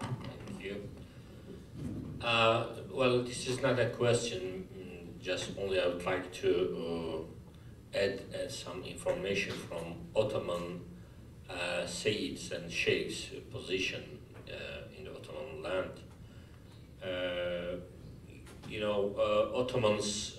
Thank you. Uh, well, this is not a question, just only I would like to uh, add uh, some information from Ottoman uh, and Sheikhs position uh, in the Ottoman land. You know, Ottomans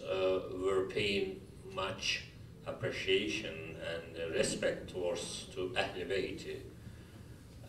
were paying much appreciation and respect towards to Ahl Bayt.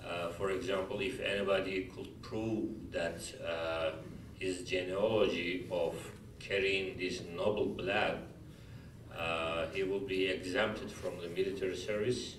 Uh, for example, if anybody could prove that uh, his genealogy of carrying this noble blood, uh, he will be exempted from the military service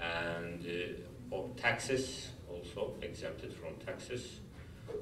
and uh, of taxes, also exempted from taxes.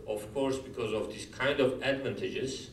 Of course, because of this kind of advantages,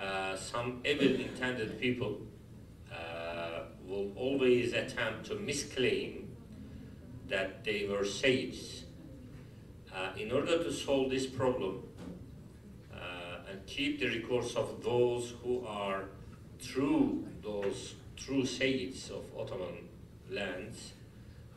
uh, some evil-intended people uh, will always attempt to misclaim that they were saints. Uh, in order to solve this problem and keep the records of those who are true, those true saints of Ottoman lands,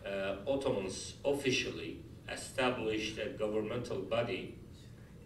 uh, Ottomans officially established a governmental body,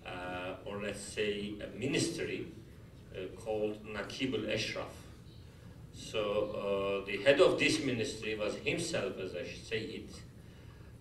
uh, or let's say a ministry, uh, called Nakib al-Ashraf. So uh, the head of this ministry was himself as a Sayyid.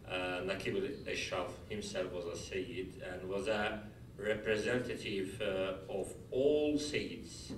Uh, Nakib al-Ashraf himself was a Sayyid and was a representative uh, of all Sayyids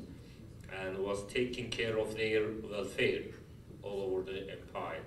and was taking care of their welfare all over the empire.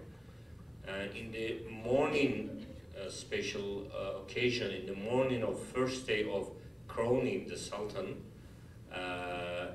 And in the morning, uh, special uh, occasion, in the morning of first day of crowning the Sultan, uh, uh,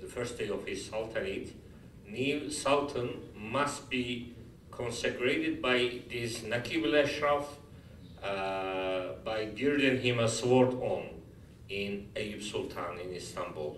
the first day of his sultanate, new sultan must be consecrated by this Nakib al-Ashraf by giving him a sword on in Ayub Sultan in Istanbul.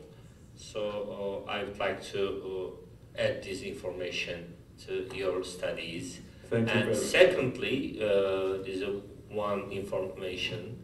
So uh, I would like to uh, add this information to your studies. Thank you and very much. secondly, uh, there's one information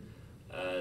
uh,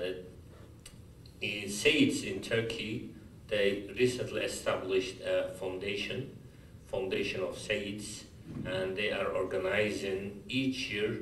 in Seyits in Turkey, they recently established a foundation, Foundation of Seyits, and they are organizing each year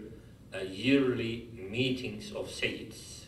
a yearly meetings of Seyits.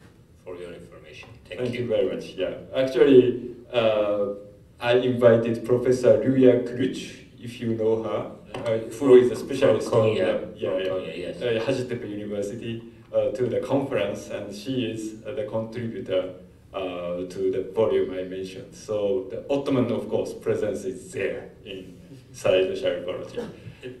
For your information, thank, Thank you very much. Yeah, actually, uh, I invited Professor Rüya Kılıç, if you know her, uh, who is a specialist From on Korea. yeah, yeah, Korea, yes. uh, University uh, to the conference, and she is uh, the contributor uh, to the volume I mentioned. So the Ottoman, of course, presence is there in Sharifology. And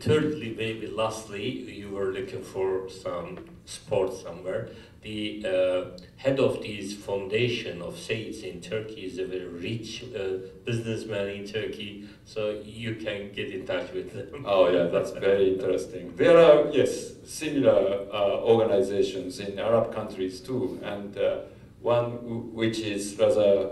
thirdly, maybe lastly, you were looking for some sports somewhere. The uh, head of this foundation of Seyits in Turkey is a very rich uh, businessman in Turkey, so you can get in touch with them. Oh yeah, that's very interesting. There are yes similar uh, organizations in Arab countries too, and uh, one which is rather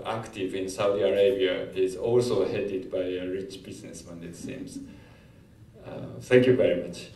active in Saudi Arabia is also headed by a rich businessman. It seems. Uh, thank you very much.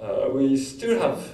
Uh, we still have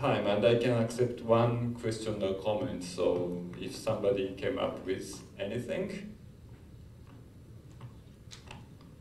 time, and I can accept one question or comment. So if somebody came up with anything,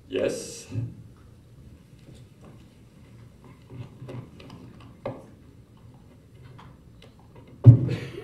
yes.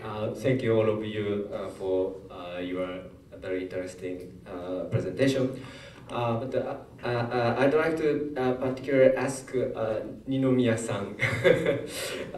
Uh, thank you all of you uh, for uh, your very interesting uh, presentation. Uh, but uh, uh, uh, I'd like to uh, particularly ask Ninomiya-san.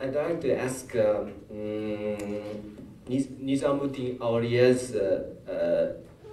I'd like to ask um, mm, Niz- Nizamuddin Aulia's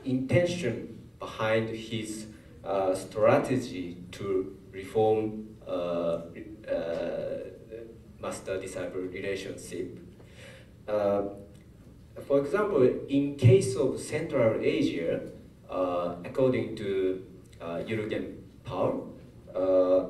intention behind his strategy to reform re- master-disciple relationship. Uh, for example, in case of Central Asia, uh, according to uh, Jürgen Paul, uh,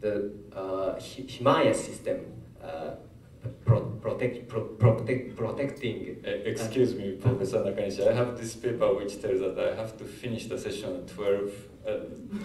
the uh, himaya system uh, pro- protect, pro- protect, protecting. Uh, excuse me, Professor Nakanishi, I have this paper which tells that I have to finish the session at 12, uh,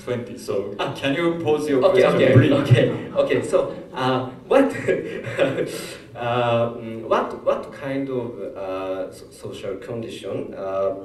20. So Ah. can you pose your Okay, question okay, briefly? okay, okay. So, uh, what, uh, mm, what, what kind of uh, so- social condition uh,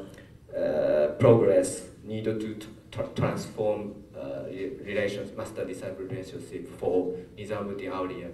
uh, progress needed to tr- transform uh, relations, master-disciple relationship for Nizamuddin Aulia?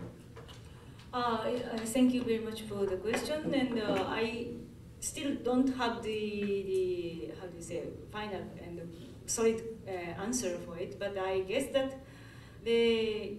Uh, uh, thank you very much for the question, and uh, I still don't have the, the how do you say final and solid answer for it. But I guess that the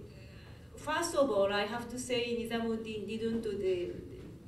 first of all, I have to say Nizamuddin didn't do, the,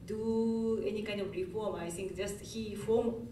do any kind of reform. I think just he form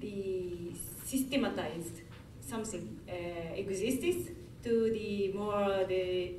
the systematized something uh, exists to the more the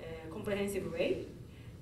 uh, comprehensive way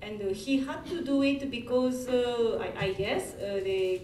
and uh, he had to do it because uh, I, I guess uh, the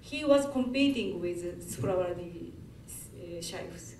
he was competing with uh, Suhrawardi uh.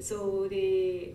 So the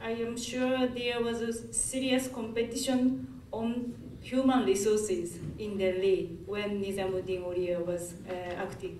I am sure there was a serious competition on human resources in Delhi when Nizamuddin Aulia was uh, active.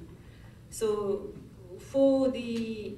So for the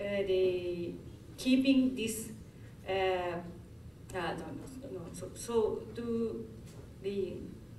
uh, the keeping this uh, uh, no, no, no, so, so to the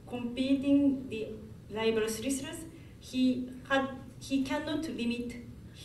competing the rival silsilas, he had he cannot limit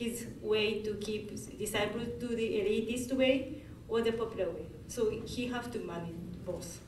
his way to keep disciples to the elitist way or the popular way. So he have to manage both.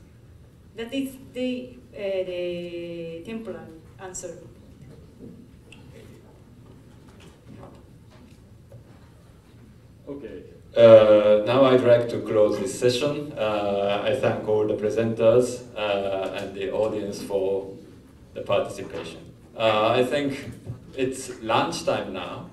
That is the uh, the temporal answer. Okay. Uh, now I'd like to close this session. Uh, I thank all the presenters uh, and the audience for the participation. Uh, I think it's lunchtime now.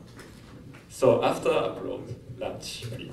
So after applause, lunch, please.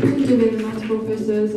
Thank you very much, professors.